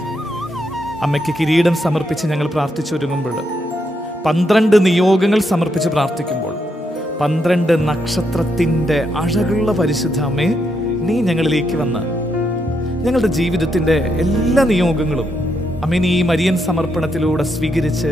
അമ്മയ്ക്ക് കിരീടം സമർപ്പിച്ച് ഞങ്ങൾ പ്രാർത്ഥിച്ചൊരുങ്ങുമ്പോൾ പന്ത്രണ്ട് നിയോഗങ്ങൾ സമർപ്പിച്ച് പ്രാർത്ഥിക്കുമ്പോൾ പന്ത്രണ്ട് നക്ഷത്രത്തിന്റെ അഴകുള്ള പരിശുദ്ധ അമ്മേ നീ ഞങ്ങളിലേക്ക് വന്ന് ഞങ്ങളുടെ ജീവിതത്തിന്റെ എല്ലാ നിയോഗങ്ങളും അമ്മേ നീ ഈ മരിയൻ സമർപ്പണത്തിലൂടെ സ്വീകരിച്ച്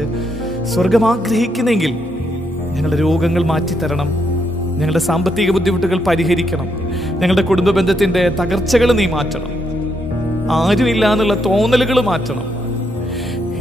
സ്വർഗം ആഗ്രഹിക്കുന്നെങ്കിൽ ഞങ്ങളുടെ രോഗങ്ങൾ മാറ്റിത്തരണം. ഞങ്ങളുടെ സാമ്പത്തിക ബുദ്ധിമുട്ടുകൾ പരിഹരിക്കണം. ഞങ്ങളുടെ കുടുംബ ബന്ധത്തിന്റെ തകർച്ചകൾ നീ മാറ്റണം. ആരുമില്ല എന്നുള്ള തോന്നലുകൾ മാറ്റണം.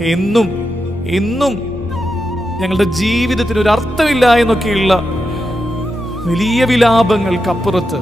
എന്നും എന്നും ഞങ്ങളുടെ ജീവിതത്തിന് ഒരു അർത്ഥമില്ല എന്നൊക്കെയുള്ള വലിയ വിലാപങ്ങൾക്കപ്പുറത്ത്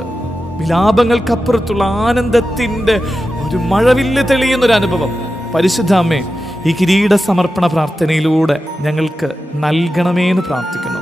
വിലാപങ്ങൾക്കപ്പുറത്തുള്ള ആനന്ദത്തിന്റെ ഒരു മഴവില്ല് തെളിയുന്നൊരു അനുഭവം പരിശുദ്ധ അമ്മേ ഈ കിരീട സമർപ്പണ പ്രാർത്ഥനയിലൂടെ ഞങ്ങൾക്ക് നൽകണമേ എന്ന് പ്രാർത്ഥിക്കുന്നു.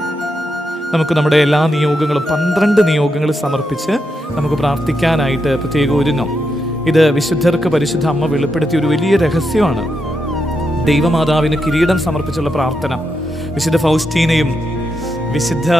നമുക്ക് നമ്മുടെ എല്ലാ നിയോഗങ്ങളും പന്ത്രണ്ട് നിയോഗങ്ങൾ സമർപ്പിച്ച് നമുക്ക് പ്രാർത്ഥിക്കാനായിട്ട് പ്രത്യേകം ഒരുങ്ങാം. ഇത് വിശുദ്ധർക്ക് പരിശുദ്ധ അമ്മ വെളിപ്പെടുത്തിയ ഒരു വലിയ രഹസ്യമാണ്. ദൈവമാതാവിന് കിരീടം സമർപ്പിച്ചുള്ള പ്രാർത്ഥന. വിശുദ്ധ ഫൗസ്റ്റീനയും വിശുദ്ധ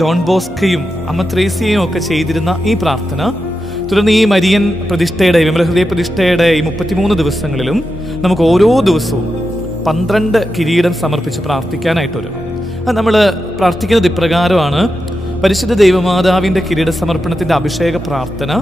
ഡോൺ ബോസ്കയും അമ്മ ത്രേസിയയും ഒക്കെ ചെയ്തിരുന്ന ഈ പ്രാർത്ഥന തുടർന്ന് ഈ മരിയൻ പ്രതിഷ്ഠയുടെ വിമലഹൃദയ പ്രതിഷ്ഠയുടെ ഈ മുപ്പത്തിമൂന്ന് ദിവസങ്ങളിലും നമുക്ക് ഓരോ ദിവസവും പന്ത്രണ്ട് കിരീടം സമർപ്പിച്ച് പ്രാർത്ഥിക്കാനായിട്ട് വരും അത് നമ്മൾ പ്രാർത്ഥിക്കുന്നത് ഇപ്രകാരമാണ്. പരിശുദ്ധ ദൈവമാതാവിന്റെ കിരീട സമർപ്പണത്തിന്റെ അഭിഷേക പ്രാർത്ഥന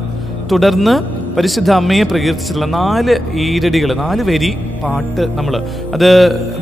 തുടർന്ന് പരിശുദ്ധ അമ്മയെ പ്രകീർത്തിച്ചിട്ടുള്ള നാല് ഈരടികൾ നാല് വരി പാട്ട് നമ്മൾ അത്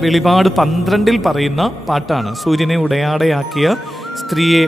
വെളിപാട് പന്ത്രണ്ടിൽ പറയുന്ന പാട്ടാണ്. സൂര്യനെ ഉടയാടയാക്കിയ സ്ത്രീയെ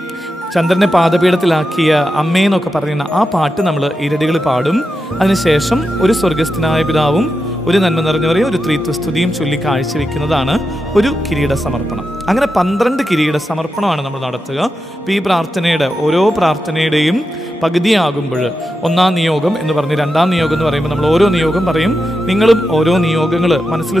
ചന്ദ്രനെ പാദപീഠത്തിലാക്കിയ അമ്മയെന്നൊക്കെ പറയുന്ന ആ പാട്ട് നമ്മൾ ഇരടികൾ പാടും. അതിനുശേഷം ഒരു സ്വർഗസ്ഥനായ പിതാവും ഒരു നന്മ നിറഞ്ഞവരെയും ഒരു ത്രീത്വസ്തുതിയും ചൊല്ലി കാഴ്ചവെക്കുന്നതാണ് ഒരു കിരീട സമർപ്പണം അങ്ങനെ പന്ത്രണ്ട് കിരീട സമർപ്പണമാണ് നമ്മൾ നടത്തുക. അപ്പോൾ ഈ പ്രാർത്ഥനയുടെ ഓരോ പ്രാർത്ഥനയുടെയും പകുതിയാകുമ്പോൾ ഒന്നാം നിയോഗം എന്ന് പറഞ്ഞ് രണ്ടാം നിയോഗം എന്ന് പറയുമ്പോൾ നമ്മൾ ഓരോ നിയോഗം പറയും. നിങ്ങളും ഓരോ നിയോഗങ്ങൾ മനസ്സിൽ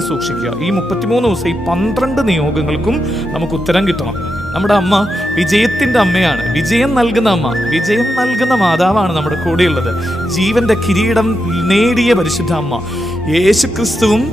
സൂക്ഷിക്കുക. ഈ മുപ്പത്തിമൂന്ന് ദിവസം ഈ പന്ത്രണ്ട് നിയോഗങ്ങൾക്കും നമുക്ക് ഉത്തരം കിട്ടണം. നമ്മുടെ അമ്മ വിജയത്തിന്റെ അമ്മയാണ്. വിജയം നൽകുന്ന അമ്മ. വിജയം നൽകുന്ന മാതാവാണ് നമ്മുടെ കൂടെയുള്ളത്. ജീവന്റെ കിരീടം നേടിയ പരിശുദ്ധ അമ്മ. യേശു ക്രിസ്തുവും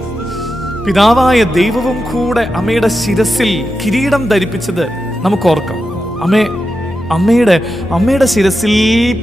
പിതാവായ ദൈവവും കൂടെ അമ്മയുടെ ശിരസിൽ കിരീടം ധരിപ്പിച്ചത് നമുക്ക് ഓർക്കാം അമ്മേ അമ്മയുടെ അമ്മയുടെ ശിരസിൽ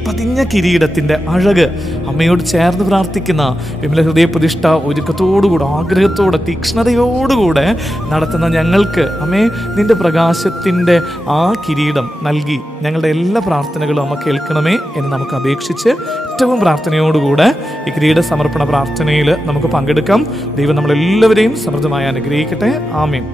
പതിഞ്ഞ കിരീടത്തിന്റെ അഴക് അമ്മയോട് ചേർന്ന് പ്രാർത്ഥിക്കുന്ന വിമല ഹൃദയ പ്രതിഷ്ഠ ഒരുക്കത്തോടുകൂടെ ആഗ്രഹത്തോടെ തീക്ഷ്ണതയോടുകൂടെ നടത്തുന്ന ഞങ്ങൾക്ക് അമ്മേ നിന്റെ പ്രകാശത്തിന്റെ ആ കിരീടം നൽകി ഞങ്ങളുടെ എല്ലാ പ്രാർത്ഥനകളും അമ്മ കേൾക്കണമേ എന്ന് നമുക്ക് അപേക്ഷിച്ച് ഏറ്റവും പ്രാർത്ഥനയോടുകൂടെ ഈ കിരീട സമർപ്പണ പ്രാർത്ഥനയിൽ നമുക്ക് പങ്കെടുക്കാം. ദൈവം നമ്മളെല്ലാവരെയും സമൃദ്ധമായി അനുഗ്രഹിക്കട്ടെ. ആമേൻ.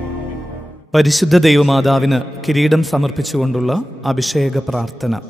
പരിശുദ്ധ ദൈവമാതാവിന് കിരീടം സമർപ്പിച്ചുകൊണ്ടുള്ള അഭിഷേക പ്രാർത്ഥന.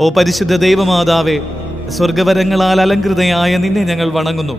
ഓ പരിശുദ്ധ ദൈവമാതാവേ സ്വർഗവരങ്ങളാൽ അലങ്കൃതയായ നിന്നെ ഞങ്ങൾ വണങ്ങുന്നു.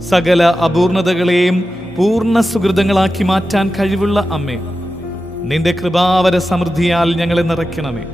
സകല അപൂർണതകളെയും പൂർണ സുഹൃതങ്ങളാക്കി മാറ്റാൻ കഴിവുള്ള അമ്മേ നിന്റെ കൃപാവര സമൃദ്ധിയാൽ ഞങ്ങളെ നിറയ്ക്കണമേ.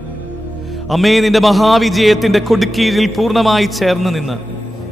അമ്മേ നിന്റെ മഹാവിജയത്തിന്റെ കൊടുക്കീഴിൽ പൂർണമായി ചേർന്ന് നിന്ന്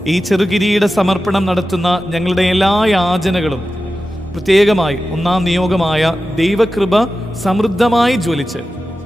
ഈ ചെറുകിരീട സമർപ്പണം നടത്തുന്ന ഞങ്ങളുടെ എല്ലാ യാചനകളും പ്രത്യേകമായി ഒന്നാം നിയോഗമായ ദൈവകൃപ സമൃദ്ധമായി ജ്വലിച്ച്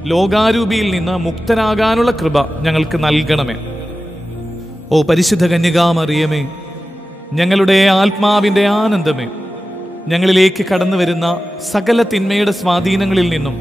ലോകാരൂപിയിൽ നിന്ന് മുക്തരാകാനുള്ള കൃപ ഞങ്ങൾക്ക് നൽകണമേ. ഓ പരിശുദ്ധ കന്യകാമറിയമേ ഞങ്ങളുടെ ആത്മാവിന്റെ ആനന്ദമേ ഞങ്ങളിലേക്ക് കടന്നു വരുന്ന സകല തിന്മയുടെ സ്വാധീനങ്ങളിൽ നിന്നും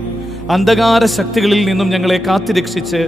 അന്ധകാര ശക്തികളിൽ നിന്നും ഞങ്ങളെ കാത്തിരക്ഷിച്ച്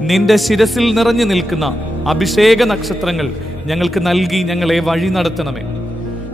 നിന്റെ ശിരസിൽ നിറഞ്ഞു നിൽക്കുന്ന അഭിഷേക നക്ഷത്രങ്ങൾ ഞങ്ങൾക്ക് നൽകി ഞങ്ങളെ വഴി നടത്തണമേ.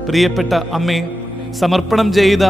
പ്രിയപ്പെട്ട അമ്മേ സമർപ്പണം ചെയ്ത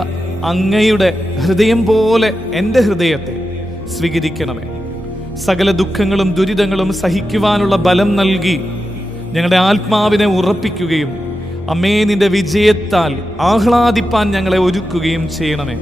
അങ്ങയുടെ ഹൃദയം പോലെ എന്റെ ഹൃദയത്തെ സ്വീകരിക്കണമേ. സകല ദുഃഖങ്ങളും ദുരിതങ്ങളും സഹിക്കുവാനുള്ള ബലം നൽകി ഞങ്ങളുടെ ആത്മാവിനെ ഉറപ്പിക്കുകയും അമ്മേ നിന്റെ വിജയത്താൽ ആഹ്ലാദിപ്പാൻ ഞങ്ങളെ ഒരുക്കുകയും ചെയ്യണമേ.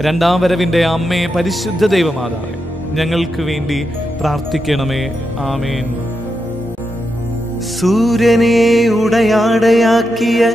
രണ്ടാം വരവിന്റെ അമ്മയെ പരിശുദ്ധ ദൈവമാതാവേ ഞങ്ങൾക്ക് വേണ്ടി പ്രാർത്ഥിക്കണമേ. ആമേൻ. സൂര്യനെ ഉടയാടയാക്കിയ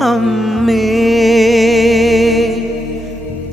അമ്മേ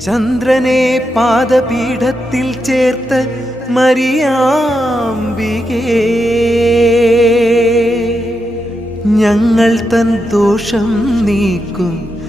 ചന്ദ്രനെ പാദപീഠത്തിൽ ചേർത്ത് മരിയാമ്പികേ ഞങ്ങൾ തൻ ദോഷം നീക്കും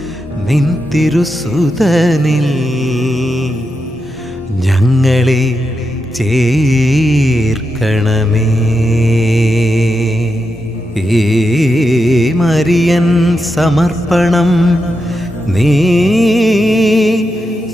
നിൻ തിരുസുതനിൽ. ഞങ്ങളെ ചേർക്കണമേ. ഏ മരിയൻ സമർപ്പണം നീ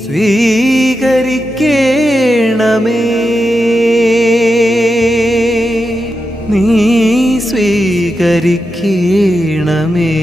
സ്വീകരിക്കേണമേ. നീ സ്വീകരിക്കേണമേ.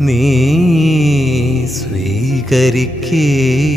നീ സ്വീകരിക്കേണമേ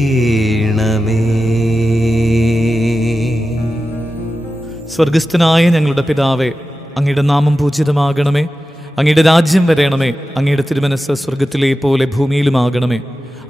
സ്വർഗസ്ഥനായ ഞങ്ങളുടെ പിതാവേ അങ്ങയുടെ നാമം പൂജിതമാകണമേ. അങ്ങയുടെ രാജ്യം വരയണമേ അങ്ങയുടെ തിരുമനസ് സ്വർഗത്തിലെ പോലെ ഭൂമിയിലുമാകണമേ.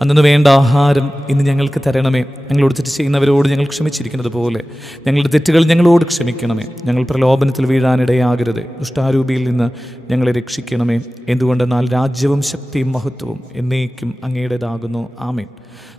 അന്നു വേണ്ട ആഹാരം ഇന്ന് ഞങ്ങൾക്ക് തരണമേ. ഞങ്ങളോട് തെറ്റ് ചെയ്യുന്നവരോട് ഞങ്ങൾ ക്ഷമിച്ചിരിക്കുന്നത് പോലെ. ഞങ്ങളുടെ തെറ്റുകൾ ഞങ്ങളോട് ക്ഷമിക്കണമേ. ഞങ്ങൾ പ്രലോഭനത്തിൽ വീഴാനിടയാകരുത്. ദുഷ്ടാരൂപിയിൽ നിന്ന് ഞങ്ങളെ രക്ഷിക്കണമേ. എന്തുകൊണ്ടെന്നാൽ രാജ്യവും ശക്തിയും മഹത്വവും എന്നേക്കും അങ്ങയുടേതാകുന്നു. ആമേൻ.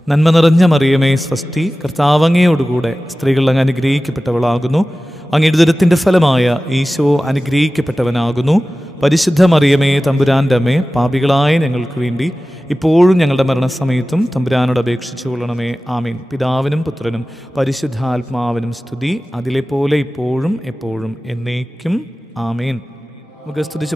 നന്മ നിറഞ്ഞ മറിയമേ സ്വസ്തി കർത്താവ് അങ്ങയോടുകൂടെ സ്ത്രീകൾ അങ്ങ് അനുഗ്രഹിക്കപ്പെട്ടവളാകുന്നു. അങ്ങയുടെ ദുരത്തിന്റെ ഫലമായ ഈശോ അനുഗ്രഹിക്കപ്പെട്ടവനാകുന്നു. പരിശുദ്ധ മറിയമേ തമ്പുരാന്റെ അമ്മേ പാപികളായ ഞങ്ങൾക്ക് വേണ്ടി ഇപ്പോഴും ഞങ്ങളുടെ മരണസമയത്തും തമ്പുരാനോട് അപേക്ഷിച്ചു കൊള്ളണമേ. ആമീൻ. പിതാവിനും പുത്രനും പരിശുദ്ധാത്മാവിനും സ്തുതി. അതിലെ പോലെ ഇപ്പോഴും എപ്പോഴും എന്നേക്കും. ആമീൻ. നമുക്ക് സ്തുതിച്ച്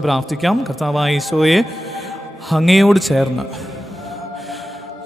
പ്രാർത്ഥിക്കാം. കർത്താവായ ഈശോയെ അങ്ങയോട് ചേർന്ന്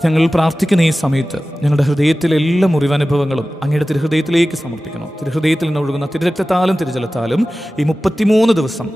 ഞങ്ങൾ പ്രാർത്ഥിക്കുന്ന ഈ സമയത്ത് ഞങ്ങളുടെ ഹൃദയത്തിലെ എല്ലാ മുറിവനുഭവങ്ങളും അങ്ങയുടെ തിരുഹൃദയത്തിലേക്ക് സമർപ്പിക്കണം. തിരുഹൃദയത്തിൽ നിന്ന് ഒഴുകുന്ന തിരുരക്തത്താലും തിരുജലത്താലും ഈ മുപ്പത്തിമൂന്ന് ദിവസം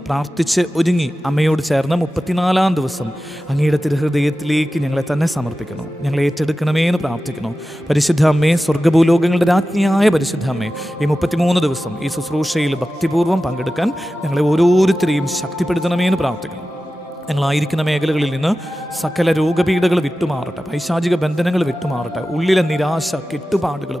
പ്രാർത്ഥിച്ച് ഒരുങ്ങി അമ്മയോട് ചേർന്ന് മുപ്പത്തിനാലാം ദിവസം അങ്ങയുടെ തിരുഹൃദയത്തിലേക്ക് ഞങ്ങളെ തന്നെ സമർപ്പിക്കണം. ഞങ്ങളെ ഏറ്റെടുക്കണമേ എന്ന് പ്രാർത്ഥിക്കണം പരിശുദ്ധ അമ്മേ സ്വർഗഭൂലോകങ്ങളുടെ രാജ്ഞിയായ പരിശുദ്ധ അമ്മേ ഈ മുപ്പത്തിമൂന്ന് ദിവസം ഈ ശുശ്രൂഷയിൽ ഭക്തിപൂർവം പങ്കെടുക്കാൻ ഞങ്ങളെ ഓരോരുത്തരെയും ശക്തിപ്പെടുത്തണമേ എന്ന് പ്രാർത്ഥിക്കണം ഞങ്ങളായിരിക്കുന്ന മേഖലകളിൽ നിന്ന് സകല രോഗപീഠകൾ വിട്ടുമാറട്ടെ പൈശാചിക ബന്ധനങ്ങൾ വിട്ടുമാറട്ടെ ഉള്ളിലെ നിരാശ കെട്ടുപാടുകൾ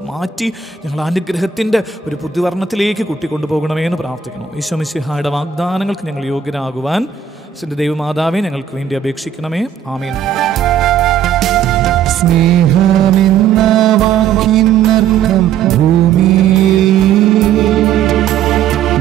മാറ്റി ഞങ്ങൾ അനുഗ്രഹത്തിന്റെ ഒരു പുതുവർണത്തിലേക്ക് കൂട്ടിക്കൊണ്ടുപോകണമേ എന്ന് പ്രാർത്ഥിക്കുന്നു ഈശോമിശിഹായുടെ വാഗ്ദാനങ്ങൾക്ക് ഞങ്ങൾ യോഗ്യരാകുവാൻ സിന്റെ ദൈവമാതാവെ ഞങ്ങൾക്ക് വേണ്ടി അപേക്ഷിക്കണമേ. ആമീൻ. സ്നേഹമെന്ന വാക്കിനർത്ഥം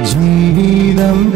ജീവിതം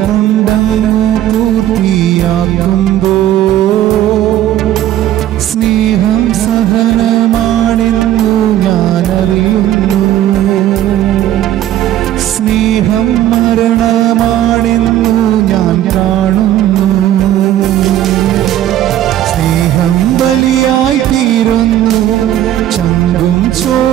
Jungle.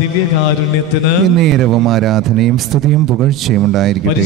ദിവ്യകാരുണ്യത്തിന് ആരാധനയും സ്തുതിയും പുകഴ്ചയും ഉണ്ടായിരിക്കട്ടെ.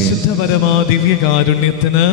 ദിവ്യകാരുണ്യത്തിന്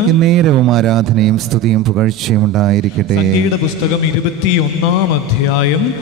ആരാധനയും സ്തുതിയും പുകഴ്ചയും ഉണ്ടായിരിക്കട്ടെ. പുസ്തകം ഇരുപത്തിയൊന്നാം അധ്യായം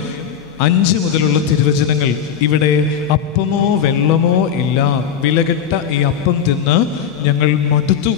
അഞ്ച് മുതലുള്ള തിരുവചനങ്ങൾ. ഇവിടെ അപ്പമോ വെള്ളമോ ഇല്ല വിലകെട്ട ഈ അപ്പം തിന്ന് ഞങ്ങൾ മടുത്തു.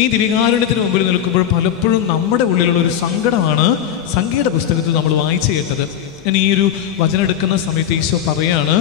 ഈ ദിവികാരുണ്യത്തിന് മുമ്പിൽ നിൽക്കുമ്പോൾ പലപ്പോഴും നമ്മുടെ ഉള്ളിലുള്ള ഒരു സങ്കടമാണ് സംഗീത പുസ്തകത്തിൽ നമ്മൾ വായിച്ചു കേട്ടത്. ഞാൻ ഈ ഒരു വചനം എടുക്കുന്ന സമയത്ത് ഈശോ പറയാണ്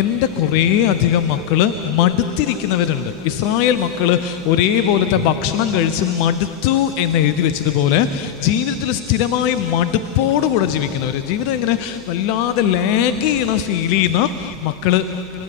എന്റെ കുറേ അധികം മക്കൾ മടുത്തിരിക്കുന്നവരുണ്ട്. ഇസ്രായേൽ മക്കൾ ഒരേപോലത്തെ ഭക്ഷണം കഴിച്ച് മടുത്തു എന്ന് എഴുതി വെച്ചതുപോലെ ജീവിതത്തിൽ സ്ഥിരമായി മടുപ്പോടുകൂടെ ജീവിക്കുന്നവർ ജീവിതം ഇങ്ങനെ വല്ലാതെ ലാഗ് ചെയ്യണ ഫീൽ ചെയ്യുന്ന മക്കൾ.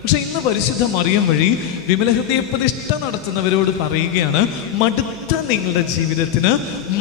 പക്ഷെ ഇന്ന് പരിശുദ്ധ മറിയം വഴി വിമലഹൃദയ പ്രതിഷ്ഠ നടത്തുന്നവരോട് പറയുകയാണ് മടുത്ത നിങ്ങളുടെ ജീവിതത്തിന്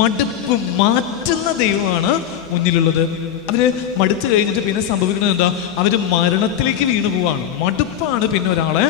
മടുപ്പ് മാറ്റുന്ന ദൈവമാണ് മുന്നിലുള്ളത്. അവർ മടുത്തു കഴിഞ്ഞിട്ട് പിന്നെ സംഭവിക്കുന്നത് എന്താ? അവർ മരണത്തിലേക്ക് വീണു പോവാണ് മടുപ്പാണ് പിന്നെ ഒരാളെ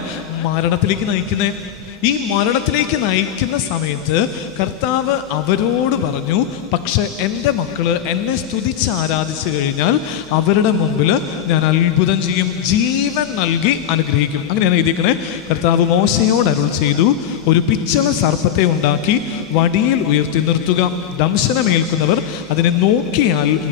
മരണത്തിലേക്ക് നയിക്കുന്നത് ഈ മരണത്തിലേക്ക് നയിക്കുന്ന സമയത്ത് കർത്താവ് അവരോട് പറഞ്ഞു പക്ഷെ എന്റെ മക്കൾ എന്നെ സ്തുതിച്ച് ആരാധിച്ചു കഴിഞ്ഞാൽ അവരുടെ മുമ്പിൽ ഞാൻ അത്ഭുതം ചെയ്യും. ജീവൻ നൽകി അനുഗ്രഹിക്കും. അങ്ങനെയാണ് എഴുതിക്കണേ കർത്താവ് മോശയോട് അരുൾ ചെയ്തു ഒരു പിച്ചള സർപ്പത്തെ ഉണ്ടാക്കി വടിയിൽ ഉയർത്തി നിർത്തുക. ദംശനമേൽക്കുന്നവർ അതിനെ നോക്കിയാൽ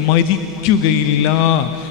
മരിക്കുകയില്ല.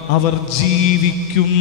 അവർ ജീവിക്കും.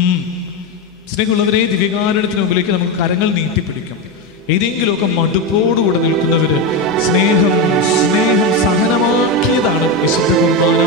സ്നേഹമുള്ളവരെ ദിവ്യകാരണത്തിന് മുമ്പിലേക്ക് നമുക്ക് കരങ്ങൾ നീട്ടിപ്പിടിക്കാം. ഏതെങ്കിലുമൊക്കെ മടുപ്പോടുകൂടെ നിൽക്കുന്നവര് സ്നേഹം സ്നേഹം സഹനമാക്കിയതാണ് വിശുദ്ധ കുർബാന.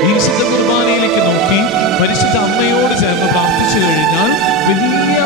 ഈ വിശുദ്ധ കുർബാനയിലേക്ക് നോക്കി പരിശുദ്ധ അമ്മയോട് ചേർന്ന് പ്രാർത്ഥിച്ചു കഴിഞ്ഞാൽ വലിയ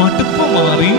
മടുപ്പ് മാറി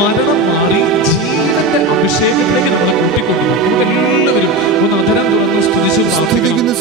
മരണം മാറി ജീവന്റെ അഭിഷേകത്തിലേക്ക് നമ്മളെ കൂട്ടിക്കൊണ്ടുപോകും നമുക്ക് എല്ലാവരും ഒന്ന് അധരം തുറന്ന് സ്തുതിച്ചു സ്തുതിക്കുന്നു,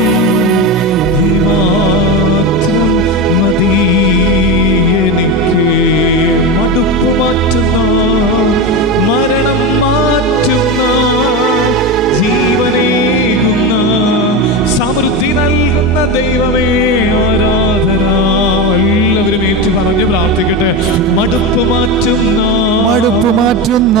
പ്രാർത്ഥിക്കട്ടെ. മടുപ്പ് മാറ്റുന്ന. മടുപ്പ് മാറ്റുന്ന.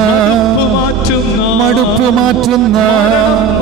മാറ്റുന്ന. മടുപ്പ് മാറ്റുന്ന.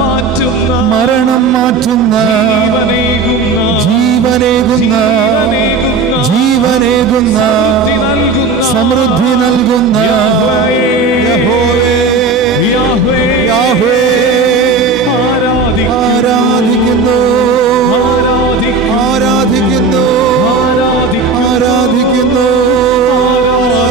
മാറ്റുന്ന. മരണം മാറ്റുന്ന. ജീവനേകുന്ന. ജീവനേകുന്ന. ജീവനേകുന്ന. സമൃദ്ധി നൽകുന്ന. യഹോവേ, യാഹ്വേ,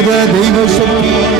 Deva Deva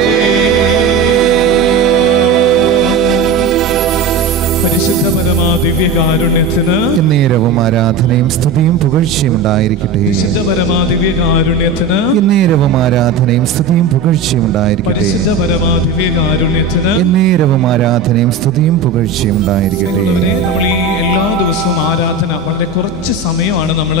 ദിവ്യകാരുണ്യത്തിന് നേരവും ആരാധനയും സ്തുതിയും പുകഴ്ചയും ഉണ്ടായിരിക്കട്ടെ. പരിശുദ്ധ പരമാ ദിവ്യകാരുണ്യത്തിന് എന്നേരവും ആരാധനയും സ്തുതിയും പുകഴ്ചയും ഉണ്ടായിരിക്കട്ടെ. പരിശുദ്ധ പരമാ ദിവ്യകാരുണ്യത്തിന് എന്നേരവും ആരാധനയും സ്തുതിയും പുകഴ്ചയും ഉണ്ടായിരിക്കട്ടെ. നമ്മൾ ഈ എല്ലാ ദിവസവും ആരാധന വളരെ കുറച്ച് സമയമാണ് നമ്മൾ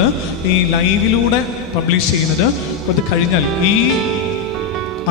ഈ ലൈവിലൂടെ പബ്ലിഷ് ചെയ്യുന്നത്. അത് കഴിഞ്ഞാൽ ഈ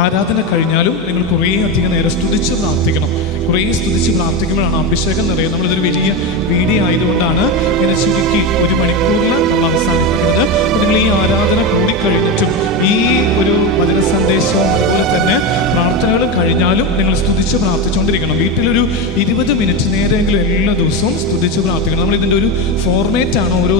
ആരാധന കഴിഞ്ഞാലും നിങ്ങൾ കുറേ അധികം നേരം സ്തുതിച്ച് പ്രാർത്ഥിക്കണം. കുറേ സ്തുതിച്ച് പ്രാർത്ഥിക്കുമ്പോഴാണ് അഭിഷേകം നിറയുന്നത് നമ്മളിതൊരു വലിയ വീഡിയോ ആയതുകൊണ്ടാണ് ഇങ്ങനെ ചുരുക്കി ഒരു മണിക്കൂറിൽ നമ്മൾ അവസാനിപ്പിക്കുന്നത്. നിങ്ങൾ ഈ ആരാധന കൂടിക്കഴിഞ്ഞിട്ടും ഈ ഒരു വചന സന്ദേശവും അതുപോലെ തന്നെ പ്രാർത്ഥനകൾ കഴിഞ്ഞാലും നിങ്ങൾ സ്തുതിച്ച് പ്രാർത്ഥിച്ചുകൊണ്ടിരിക്കണം. വീട്ടിലൊരു ഇരുപത് മിനിറ്റ് നേരമെങ്കിലും എല്ലാ ദിവസവും സ്തുതിച്ച് പ്രാർത്ഥിക്കണം. നമ്മൾ ഇതിന്റെ ഒരു ഫോർമേറ്റ് ആണ് ഓരോ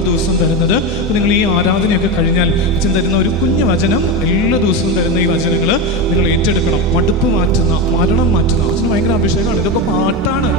ദിവസവും തരുന്നത്. നിങ്ങൾ ഈ ആരാധനയൊക്കെ കഴിഞ്ഞാൽ അച്ഛൻ തരുന്ന ഒരു കുഞ്ഞു വചനം എല്ലാ ദിവസവും തരുന്ന ഈ വചനങ്ങൾ നിങ്ങൾ ഏറ്റെടുക്കണം. മടുപ്പ് മാറ്റുന്ന മരണം മാറ്റുന്ന അച്ഛന് ഭയങ്കര അഭിഷേകമാണ്. ഇതൊക്കെ പാട്ടാണ്.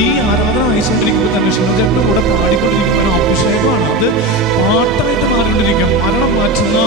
ഈ ആരാധന അയച്ചുകൊണ്ടിരിക്കുമ്പോൾ തന്നെ ഷിമചേട്ടന്റെ കൂടെ പാടിക്കൊണ്ടിരിക്കുമ്പോൾ അഭിഷേകമാണ്. അത് പാട്ടായിട്ട് മാറിക്കൊണ്ടിരിക്കുക മരണം മാറ്റുന്ന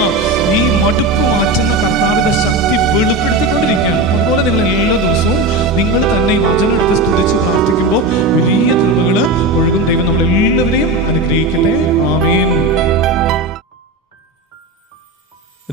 ഈ മടുപ്പ് മാറ്റുന്ന കർത്താവിന്റെ ശക്തി വെളിപ്പെടുത്തിക്കൊണ്ടിരിക്കുകയാണ്. അതുപോലെ നിങ്ങൾ എല്ലാ ദിവസവും നിങ്ങൾ തന്നെ ഈ വചനം എടുത്ത് സ്തുതിച്ച് പ്രാർത്ഥിക്കുമ്പോൾ വലിയ തെളിവുകൾ ഒഴുകും. ദൈവം നമ്മളെല്ലാവരെയും അനുഗ്രഹിക്കട്ടെ. ആമേൻ.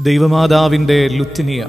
ദൈവമാതാവിന്റെ ലുത്തിനിയ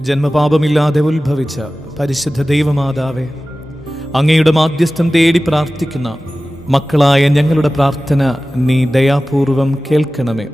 ജന്മപാപമില്ലാതെ ഉത്ഭവിച്ച പരിശുദ്ധ ദൈവമാതാവേ അങ്ങയുടെ മാധ്യസ്ഥം തേടി പ്രാർത്ഥിക്കുന്ന മക്കളായ ഞങ്ങളുടെ പ്രാർത്ഥന നീ ദയാപൂർവം കേൾക്കണമേ.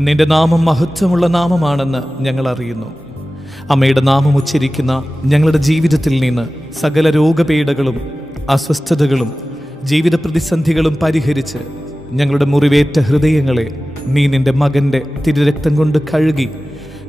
നിന്റെ നാമം മഹത്വമുള്ള നാമമാണെന്ന് ഞങ്ങൾ അറിയുന്നു. അമ്മയുടെ നാമം ഉച്ചരിക്കുന്ന ഞങ്ങളുടെ ജീവിതത്തിൽ നിന്ന് സകല രോഗപീഠകളും അസ്വസ്ഥതകളും ജീവിത പ്രതിസന്ധികളും പരിഹരിച്ച് ഞങ്ങളുടെ മുറിവേറ്റ ഹൃദയങ്ങളെ നീ നിന്റെ മകന്റെ തിരുരക്തം കൊണ്ട് കഴുകി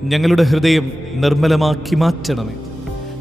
ഞങ്ങളുടെ ഹൃദയം നിർമ്മലമാക്കി മാറ്റണമേ.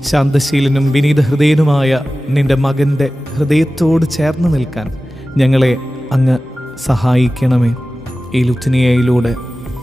ശാന്തശീലനും വിനീത ഹൃദയനുമായ നിന്റെ മകന്റെ ഹൃദയത്തോട് ചേർന്ന് നിൽക്കാൻ ഞങ്ങളെ അങ്ങ് സഹായിക്കണമേ. ഈ ലുത്തിനിയയിലൂടെ.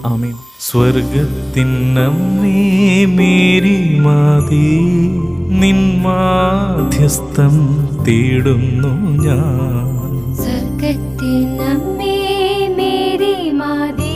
ആമേൻ. സ്വർഗത്തിനമ്മേ മേരി മാതേ നിൻ മാധ്യസ്ഥം തേടുന്നു ഞാൻ. സ്വർഗത്തിനമ്മേ മേരി മാതേ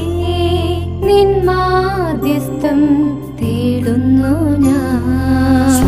നിൻ മാധ്യസ്ഥം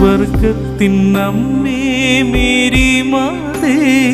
ഞാൻ സ്വർഗത്തിനമ്മേ മേരി മാതേ.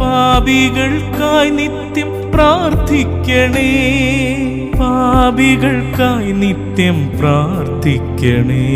പാപികൾക്കായി നിത്യം പ്രാർത്ഥിക്കണേ. പാപികൾക്കായി നിത്യം പ്രാർത്ഥിക്കണേ.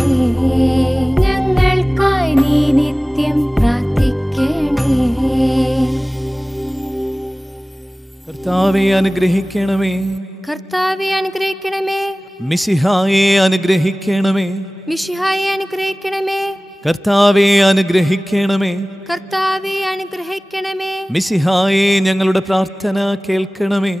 കർത്താവെ അനുഗ്രഹിക്കണമേ. കർത്താവെ അനുഗ്രഹിക്കണമേ. മിശിഹായെ അനുഗ്രഹിക്കണമേ. മിശിഹായെ അനുഗ്രഹിക്കണമേ. കർത്താവെ അനുഗ്രഹിക്കണമേ. കർത്താവെ അനുഗ്രഹിക്കണമേ. മിശിഹായെ ഞങ്ങളുടെ പ്രാർത്ഥന കേൾക്കണമേ.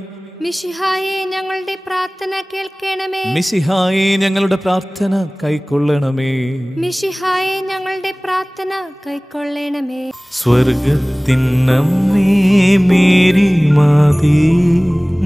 ഞങ്ങളുടെ പ്രാർത്ഥന കേൾക്കണമേ. മിശിഹായെ ഞങ്ങളുടെ പ്രാർത്ഥന കൈക്കൊള്ളണമേ. മിഷിഹായെ ഞങ്ങളുടെ പ്രാർത്ഥന കൈക്കൊള്ളണമേ. സ്വർഗത്തിനമ്മേ മേരി മാതേ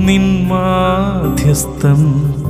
നിൻ മാധ്യസ്ഥം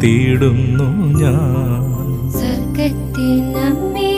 തേടുന്നു ഞാൻ. സ്വർഗത്തിനമ്മേ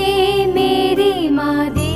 മേരി മാതേ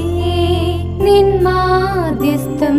നിൻ മാധ്യസ്ഥം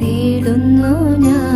തേടുന്നു ഞാൻ.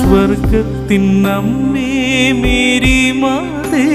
സ്വർഗത്തിനമ്മേ മേരി മാതേ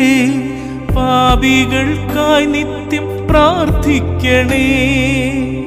പാപികൾക്കായി നിത്യം പ്രാർത്ഥിക്കണേ.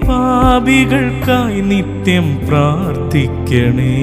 പാപികൾക്കായി നിത്യം പ്രാർത്ഥിക്കണേ.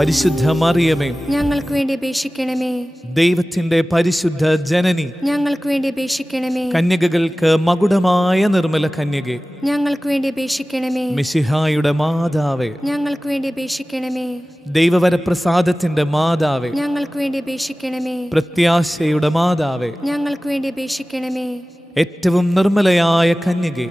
പരിശുദ്ധ മറിയമേ ഞങ്ങൾക്ക് വേണ്ടി അപേക്ഷിക്കണമേ. ദൈവത്തിന്റെ പരിശുദ്ധ ജനനി. ഞങ്ങൾക്ക് വേണ്ടി അപേക്ഷിക്കണമേ. കന്യകകൾക്ക് മകുടമായ നിർമ്മല കന്യകെ. ഞങ്ങൾക്ക് വേണ്ടി അപേക്ഷിക്കണമേ. മിശിഹായുടെ മാതാവേ. ഞങ്ങൾക്ക് വേണ്ടി അപേക്ഷിക്കണമേ. ദൈവവരപ്രസാദത്തിന്റെ മാതാവേ. ഞങ്ങൾക്ക് വേണ്ടി അപേക്ഷിക്കണമേ. പ്രത്യാശയുടെ മാതാവേ. ഞങ്ങൾക്ക് വേണ്ടി അപേക്ഷിക്കണമേ. ഏറ്റവും നിർമ്മലയായ കന്യകെ.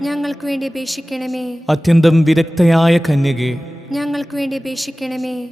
ഞങ്ങൾക്ക് വേണ്ടി അപേക്ഷിക്കണമേ. അത്യന്തം വിരക്തയായ കന്യകെ. ഞങ്ങൾക്ക് വേണ്ടി അപേക്ഷിക്കണമേ.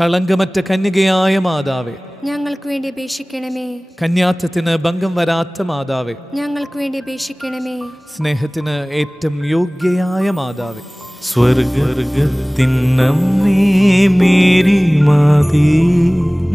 കളങ്കമറ്റ കന്യകയായ മാതാവേ. ഞങ്ങൾക്ക് വേണ്ടി അപേക്ഷിക്കണമേ. കന്യാത്വത്തിന് ഭംഗം വരാത്ത മാതാവേ. ഞങ്ങൾക്ക് വേണ്ടി അപേക്ഷിക്കണമേ. സ്നേഹത്തിന് ഏറ്റവും യോഗ്യയായ മാതാവേ. സ്വർഗത്തിനമ്മേ മേരി മാതേ.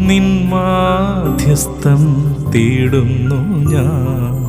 നിൻ മാധ്യസ്ഥം തേടുന്നു ഞാൻ.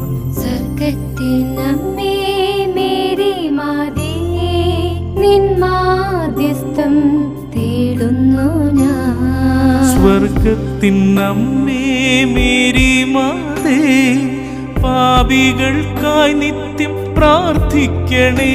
നിൻ മാധ്യസ്ഥം തേടുന്നു ഞാൻ. സ്വർഗത്തിനമ്മേ മേരി മാതേ പാപികൾക്കായി നിത്യം പ്രാർത്ഥിക്കണേ.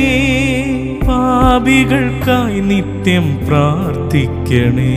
പാപികൾക്കായി നിത്യം പ്രാർത്ഥിക്കണേ.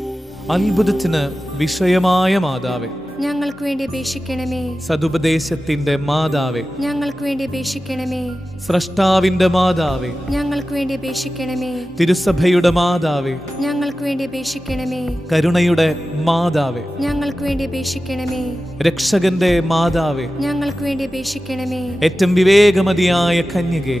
അത്ഭുതത്തിന് വിഷയമായ മാതാവേ. ഞങ്ങൾക്ക് വേണ്ടി അപേക്ഷിക്കണമേ. സതുപദേശത്തിന്റെ മാതാവേ. ഞങ്ങൾക്ക് വേണ്ടി അപേക്ഷിക്കണമേ. സ്രഷ്ടാവിന്റെ മാതാവേ. ഞങ്ങൾക്ക് വേണ്ടി അപേക്ഷിക്കണമേ. തിരുസഭയുടെ മാതാവേ. ഞങ്ങൾക്ക് വേണ്ടി അപേക്ഷിക്കണമേ. കരുണയുടെ മാതാവേ. ഞങ്ങൾക്ക് വേണ്ടി അപേക്ഷിക്കണമേ. രക്ഷകന്റെ മാതാവേ. ഞങ്ങൾക്ക് വേണ്ടി അപേക്ഷിക്കണമേ. ഏറ്റവും വിവേകമതിയായ കന്യകെ.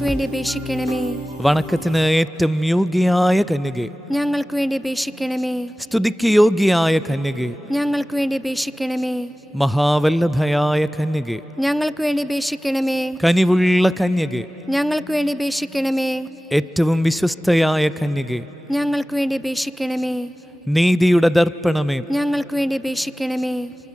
ഞങ്ങൾക്ക് വേണ്ടി അപേക്ഷിക്കണമേ. വണക്കത്തിന് ഏറ്റവും യോഗ്യയായ കന്യകെ. ഞങ്ങൾക്ക് വേണ്ടി അപേക്ഷിക്കണമേ. സ്തുതിക്ക് യോഗ്യയായ കന്യകെ. ഞങ്ങൾക്ക് വേണ്ടി അപേക്ഷിക്കണമേ. മഹാവല്ലഭയായ കന്യകെ. ഞങ്ങൾക്ക് വേണ്ടി അപേക്ഷിക്കണമേ. കനിവുള്ള കന്യകെ. ഞങ്ങൾക്ക് വേണ്ടി അപേക്ഷിക്കണമേ. ഏറ്റവും വിശ്വസ്തയായ കന്യകെ. ഞങ്ങൾക്ക് വേണ്ടി അപേക്ഷിക്കണമേ. നീതിയുടെ ദർപ്പണമേ. ഞങ്ങൾക്ക് വേണ്ടി അപേക്ഷിക്കണമേ.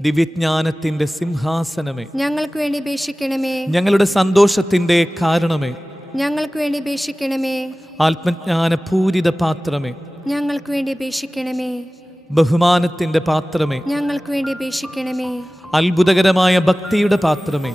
ദിവ്യജ്ഞാനത്തിന്റെ സിംഹാസനമേ. ഞങ്ങൾക്ക് വേണ്ടി അപേക്ഷിക്കണമേ. ഞങ്ങളുടെ സന്തോഷത്തിന്റെ കാരണമേ. ഞങ്ങൾക്ക് വേണ്ടി അപേക്ഷിക്കണമേ. ആത്മജ്ഞാനപൂരിത പാത്രമേ. ഞങ്ങൾക്ക് വേണ്ടി അപേക്ഷിക്കണമേ. ബഹുമാനത്തിന്റെ പാത്രമേ. ഞങ്ങൾക്ക് വേണ്ടി അപേക്ഷിക്കണമേ. അത്ഭുതകരമായ ഭക്തിയുടെ പാത്രമേ.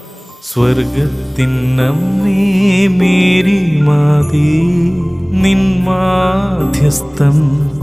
സ്വർഗത്തിനമ്മേ മേരി മാതേ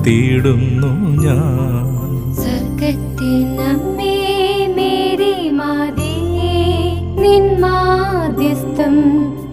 തേടുന്നു ഞാൻ. സ്വർഗത്തിനമ്മേ നിൻ മാധ്യസ്ഥം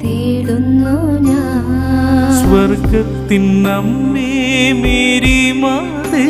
തേടുന്നു ഞാൻ. സ്വർഗത്തിനമ്മേ മേരി മാതേ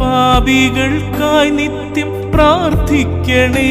പാപികൾക്കായി നിത്യം പ്രാർത്ഥിക്കണേ.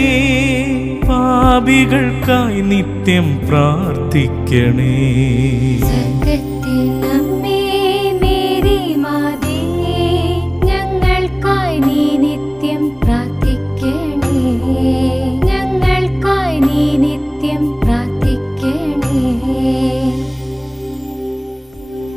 പാപികൾക്കായി നിത്യം പ്രാർത്ഥിക്കണേ.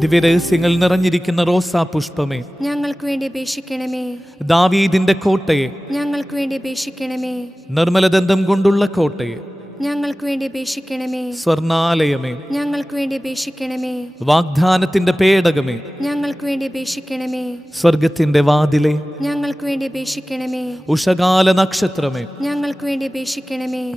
ദിവ്യരഹസ്യങ്ങൾ നിറഞ്ഞിരിക്കുന്ന റോസാ പുഷ്പമേ. ഞങ്ങൾക്ക് വേണ്ടി അപേക്ഷിക്കണമേ. ദാവീദിന്റെ കോട്ടയെ. ഞങ്ങൾക്ക് വേണ്ടി അപേക്ഷിക്കണമേ. നിർമ്മലദന്തം കൊണ്ടുള്ള കോട്ടയെ. ഞങ്ങൾക്ക് വേണ്ടി അപേക്ഷിക്കണമേ. സ്വർണാലയമേ ഞങ്ങൾക്ക് വേണ്ടി അപേക്ഷിക്കണമേ. വാഗ്ദാനത്തിന്റെ പേടകമേ. ഞങ്ങൾക്ക് വേണ്ടി അപേക്ഷിക്കണമേ. സ്വർഗത്തിന്റെ വാതിലെ. ഞങ്ങൾക്ക് വേണ്ടി അപേക്ഷിക്കണമേ. ഉഷകാല നക്ഷത്രമേ. ഞങ്ങൾക്ക് വേണ്ടി അപേക്ഷിക്കണമേ.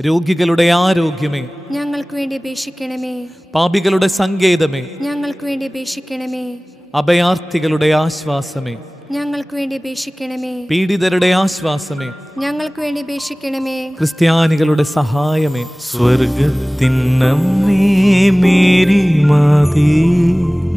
രോഗികളുടെ ആരോഗ്യമേ. ഞങ്ങൾക്ക് വേണ്ടി അപേക്ഷിക്കണമേ. പാപികളുടെ സങ്കേതമേ. ഞങ്ങൾക്ക് വേണ്ടി അപേക്ഷിക്കണമേ. അഭയാർത്ഥികളുടെ ആശ്വാസമേ. ഞങ്ങൾക്ക് വേണ്ടി അപേക്ഷിക്കണമേ. പീഡിതരുടെ ആശ്വാസമേ. ഞങ്ങൾക്ക് വേണ്ടി അപേക്ഷിക്കണമേ. ക്രിസ്ത്യാനികളുടെ സഹായമേ. സ്വർഗത്തിനമ്മേ മേരി മാതേ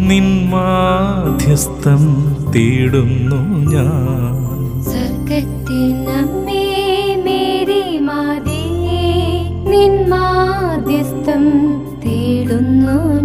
നിൻ മാധ്യസ്ഥം തേടുന്നു ഞാൻ. സ്വർഗത്തിനമ്മേ മേരി മാതേ നിൻ മാധ്യസ്ഥം തേടുന്നു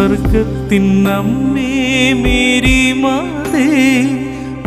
ഞാൻ സ്വർഗത്തിനമ്മേ മേരി മാതേ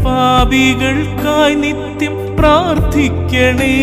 പാപികൾക്കായി നിത്യം പ്രാർത്ഥിക്കണേ.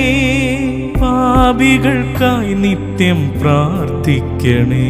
പാപികൾക്കായി നിത്യം പ്രാർത്ഥിക്കണേ.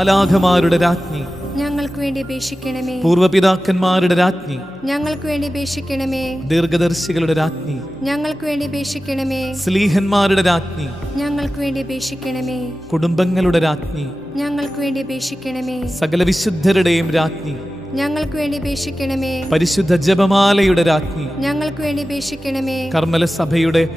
മാലാഖമാരുടെ രാജ്ഞി. ഞങ്ങൾക്ക് വേണ്ടി അപേക്ഷിക്കണമേ. പൂർവപിതാക്കന്മാരുടെ രാജ്ഞി. ഞങ്ങൾക്ക് വേണ്ടി അപേക്ഷിക്കണമേ. ദീർഘദർശികളുടെ രാജ്ഞി. ഞങ്ങൾക്ക് വേണ്ടി അപേക്ഷിക്കണമേ. സ്ലീഹന്മാരുടെ രാജ്ഞി. ഞങ്ങൾക്ക് വേണ്ടി അപേക്ഷിക്കണമേ. കുടുംബങ്ങളുടെ രാജ്ഞി. ഞങ്ങൾക്ക് വേണ്ടി അപേക്ഷിക്കണമേ. സകല വിശുദ്ധരുടെയും രാജ്ഞി. ഞങ്ങൾക്ക് വേണ്ടി പേശിക്കണമേ പരിശുദ്ധ ജപമാലയുടെ രാജ്ഞി. ഞങ്ങൾക്ക് വേണ്ടി പേശിക്കണമേ കർമ്മല സഭയുടെ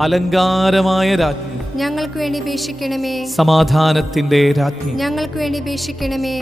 അലങ്കാരമായ രാജ്ഞി. ഞങ്ങൾക്ക് വേണ്ടി പേശിക്കണമേ സമാധാനത്തിന്റെ രാജ്ഞി. ഞങ്ങൾക്ക് വേണ്ടി പേശിക്കണമേ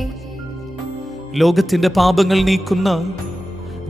ലോകത്തിന്റെ പാപങ്ങൾ നീക്കുന്ന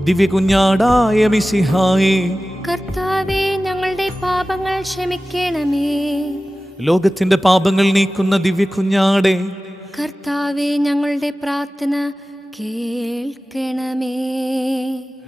ദിവ്യ കുഞ്ഞാടായ കർത്താവേ കർത്താവെ ഞങ്ങളുടെ പാപങ്ങൾ ക്ഷമിക്കണമേ. ലോകത്തിന്റെ പാപങ്ങൾ നീക്കുന്ന ദിവ്യ കുഞ്ഞാടെ കർത്താവേ ഞങ്ങളുടെ പ്രാർത്ഥന കേൾക്കണമേ.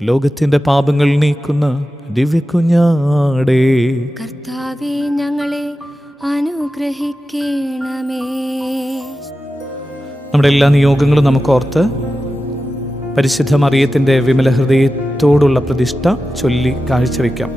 ലോകത്തിന്റെ പാപങ്ങൾ നീക്കുന്ന ദിവ്യക്കുഞ്ഞാടേ കുഞ്ഞാടെ കർത്താവെ ഞങ്ങളെ അനുഗ്രഹിക്കണമേ. നമ്മുടെ എല്ലാ നിയോഗങ്ങളും നമുക്ക് ഓർത്ത് പരിശുദ്ധ മറിയത്തിന്റെ വിമല ഹൃദയത്തോടുള്ള പ്രതിഷ്ഠ ചൊല്ലി കാഴ്ചവെക്കാം.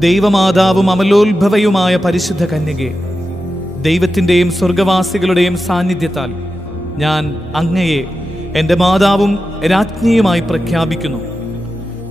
ദൈവമാതാവും അമലോത്ഭവയുമായ പരിശുദ്ധ കന്യകെ ദൈവത്തിന്റെയും സ്വർഗവാസികളുടെയും സാന്നിധ്യത്താൽ ഞാൻ അങ്ങയെ എന്റെ മാതാവും രാജ്ഞിയുമായി പ്രഖ്യാപിക്കുന്നു.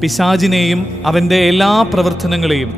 പിശാചിനെയും അവന്റെ എല്ലാ പ്രവർത്തനങ്ങളെയും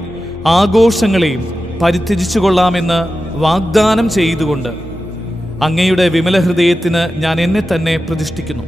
ആഘോഷങ്ങളെയും പരിത്യജിച്ചു കൊള്ളാമെന്ന് വാഗ്ദാനം ചെയ്തുകൊണ്ട് അങ്ങയുടെ വിമല ഹൃദയത്തിന് ഞാൻ എന്നെ തന്നെ പ്രതിഷ്ഠിക്കുന്നു.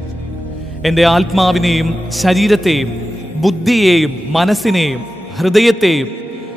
എന്റെ ആത്മാവിനെയും ശരീരത്തെയും ബുദ്ധിയെയും മനസ്സിനെയും ഹൃദയത്തെയും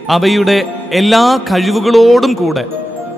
അവയുടെ എല്ലാ കഴിവുകളോടും കൂടെ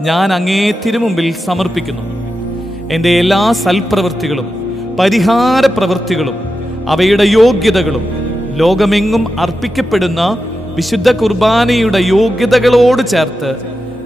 ഞാൻ അങ്ങേ തിരുമുമ്പിൽ സമർപ്പിക്കുന്നു. എന്റെ എല്ലാ സൽപ്രവൃത്തികളും പരിഹാര പ്രവൃത്തികളും അവയുടെ യോഗ്യതകളും ലോകമെങ്ങും അർപ്പിക്കപ്പെടുന്ന വിശുദ്ധ കുർബാനയുടെ യോഗ്യതകളോട് ചേർത്ത്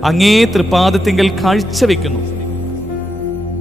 അങ്ങേ തൃപ്പാദത്തിങ്കൽ കാഴ്ചവെക്കുന്നു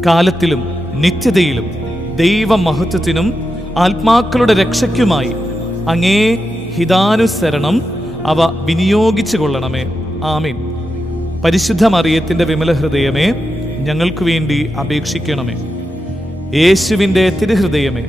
കാലത്തിലും നിത്യതയിലും ദൈവ മഹത്വത്തിനും ആത്മാക്കളുടെ രക്ഷയ്ക്കുമായി അങ്ങേ ഹിതാനുസരണം അവ വിനിയോഗിച്ചു കൊള്ളണമേ ആമീൻ. പരിശുദ്ധ മറിയത്തിന്റെ വിമല ഹൃദയമേ ഞങ്ങൾക്ക് വേണ്ടി അപേക്ഷിക്കണമേ. യേശുവിന്റെ തിരുഹൃദയമേ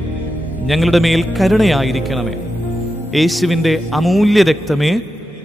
ഞങ്ങളുടെ മേൽ കരുണയായിരിക്കണമേ. യേശുവിന്റെ അമൂല്യ രക്തമേ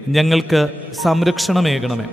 ഞങ്ങൾക്ക് സംരക്ഷണമേകണമേ.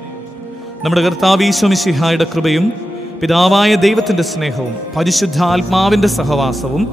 നമ്മുടെ കർത്താവീശ്വമിശിഹായുടെ കൃപയും പിതാവായ ദൈവത്തിന്റെ സ്നേഹവും പരിശുദ്ധാത്മാവിന്റെ സഹവാസവും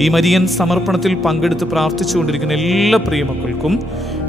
ഈ മരിയൻ സമർപ്പണത്തിൽ പങ്കെടുത്ത് പ്രാർത്ഥിച്ചുകൊണ്ടിരിക്കുന്ന എല്ലാ പ്രിയമക്കൾക്കും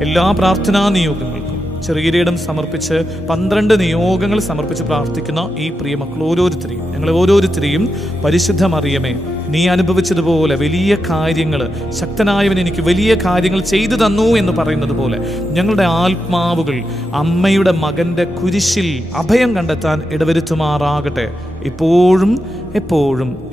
എല്ലാ പ്രാർത്ഥനാ നിയോഗങ്ങൾക്കും ചെറിയരീടം സമർപ്പിച്ച് പന്ത്രണ്ട് നിയോഗങ്ങൾ സമർപ്പിച്ച് പ്രാർത്ഥിക്കുന്ന ഈ പ്രിയ മക്കൾ ഓരോരുത്തരെയും. ഞങ്ങൾ ഓരോരുത്തരെയും പരിശുദ്ധമറിയമേ നീ അനുഭവിച്ചതുപോലെ വലിയ കാര്യങ്ങൾ ശക്തനായവൻ എനിക്ക് വലിയ കാര്യങ്ങൾ ചെയ്തു തന്നു എന്ന് പറയുന്നത് പോലെ ഞങ്ങളുടെ ആത്മാവുകൾ അമ്മയുടെ മകന്റെ കുരിശിൽ അഭയം കണ്ടെത്താൻ ഇടവരുത്തുമാറാകട്ടെ. ഇപ്പോഴും എപ്പോഴും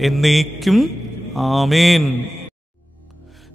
എന്നേക്കും. ആമേൻ.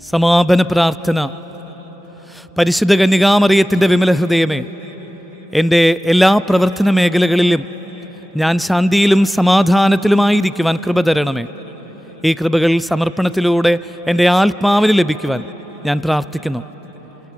സമാപന പ്രാർത്ഥന. പരിശുദ്ധ കന്യകാമറിയത്തിന്റെ വിമല ഹൃദയമേ എന്റെ എല്ലാ പ്രവർത്തന മേഖലകളിലും ഞാൻ ശാന്തിയിലും സമാധാനത്തിലുമായിരിക്കുവാൻ കൃപ തരണമേ. ഈ കൃപകൾ സമർപ്പണത്തിലൂടെ എന്റെ ആത്മാവിന് ലഭിക്കുവാൻ ഞാൻ പ്രാർത്ഥിക്കുന്നു.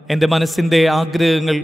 എന്റെ മനസ്സിന്റെ ആഗ്രഹങ്ങൾ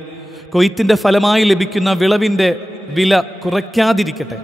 കൊയ്ത്തിന്റെ ഫലമായി ലഭിക്കുന്ന വിളവിന്റെ വില കുറയ്ക്കാതിരിക്കട്ടെ.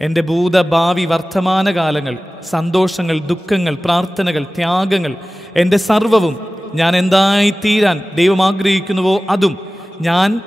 എന്റെ ഭൂത ഭാവി വർത്തമാനകാലങ്ങൾ സന്തോഷങ്ങൾ ദുഃഖങ്ങൾ പ്രാർത്ഥനകൾ ത്യാഗങ്ങൾ എന്റെ സർവവും ഞാൻ എന്തായിത്തീരാൻ ദൈവം ആഗ്രഹിക്കുന്നുവോ അതും ഞാൻ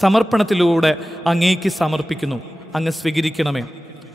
സമർപ്പണത്തിലൂടെ അങ്ങേക്ക് സമർപ്പിക്കുന്നു. അങ്ങ് സ്വീകരിക്കണമേ.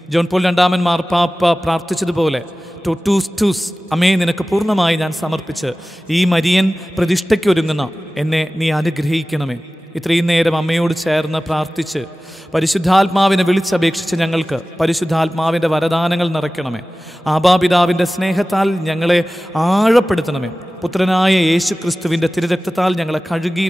ജോൺ പോൾ രണ്ടാമൻ മാർപ്പാപ്പ പ്രാർത്ഥിച്ചതുപോലെ ടൊട്ടൂസ് ടൂസ് അമ്മേ നിനക്ക് പൂർണമായി ഞാൻ സമർപ്പിച്ച് ഈ മരിയൻ പ്രതിഷ്ഠയ്ക്കൊരുങ്ങുന്ന എന്നെ നീ അനുഗ്രഹിക്കണമേ. ഇത്രയും നേരം അമ്മയോട് ചേർന്ന് പ്രാർത്ഥിച്ച് പരിശുദ്ധാത്മാവിനെ വിളിച്ചപേക്ഷിച്ച് ഞങ്ങൾക്ക് പരിശുദ്ധാത്മാവിന്റെ വരദാനങ്ങൾ നിറയ്ക്കണമേ. ആബാപിതാവിന്റെ സ്നേഹത്താൽ ഞങ്ങളെ ആഴപ്പെടുത്തണമേ. പുത്രനായ യേശുക്രിസ്തുവിന്റെ തിരുരക്തത്താൽ ഞങ്ങളെ കഴുകി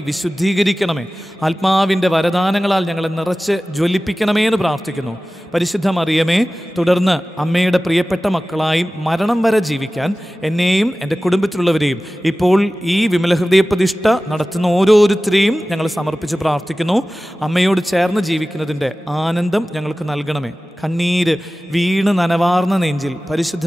വിശുദ്ധീകരിക്കണമേ. ആത്മാവിന്റെ വരദാനങ്ങളാൽ ഞങ്ങളെ നിറച്ച് ജ്വലിപ്പിക്കണമേ എന്ന് പ്രാർത്ഥിക്കുന്നു. പരിശുദ്ധ മറിയമേ തുടർന്ന് അമ്മയുടെ പ്രിയപ്പെട്ട മക്കളായി മരണം വരെ ജീവിക്കാൻ എന്നെയും എന്റെ കുടുംബത്തിലുള്ളവരെയും ഇപ്പോൾ ഈ വിമലഹൃദയ പ്രതിഷ്ഠ നടത്തുന്ന ഓരോരുത്തരെയും ഞങ്ങൾ സമർപ്പിച്ച് പ്രാർത്ഥിക്കുന്നു. അമ്മയോട് ചേർന്ന് ജീവിക്കുന്നതിന്റെ ആനന്ദം ഞങ്ങൾക്ക് നൽകണമേ. കണ്ണീര് വീണ് നനവാർന്ന നെഞ്ചിൽ പരിശുദ്ധ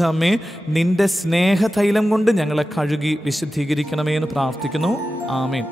അമ്മേ നിന്റെ സ്നേഹതൈലം കൊണ്ട് ഞങ്ങളെ കഴുകി വിശുദ്ധീകരിക്കണമേ എന്ന് പ്രാർത്ഥിക്കുന്നു. ആമേൻ.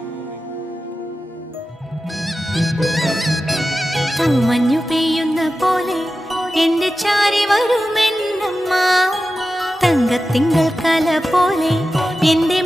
മഞ്ഞു പെയ്യുന്ന പോലെ എന്റെ ചാരി വരുമെന്നമ്മ. തങ്കത്തിങ്കൾ കല പോലെ എന്റെ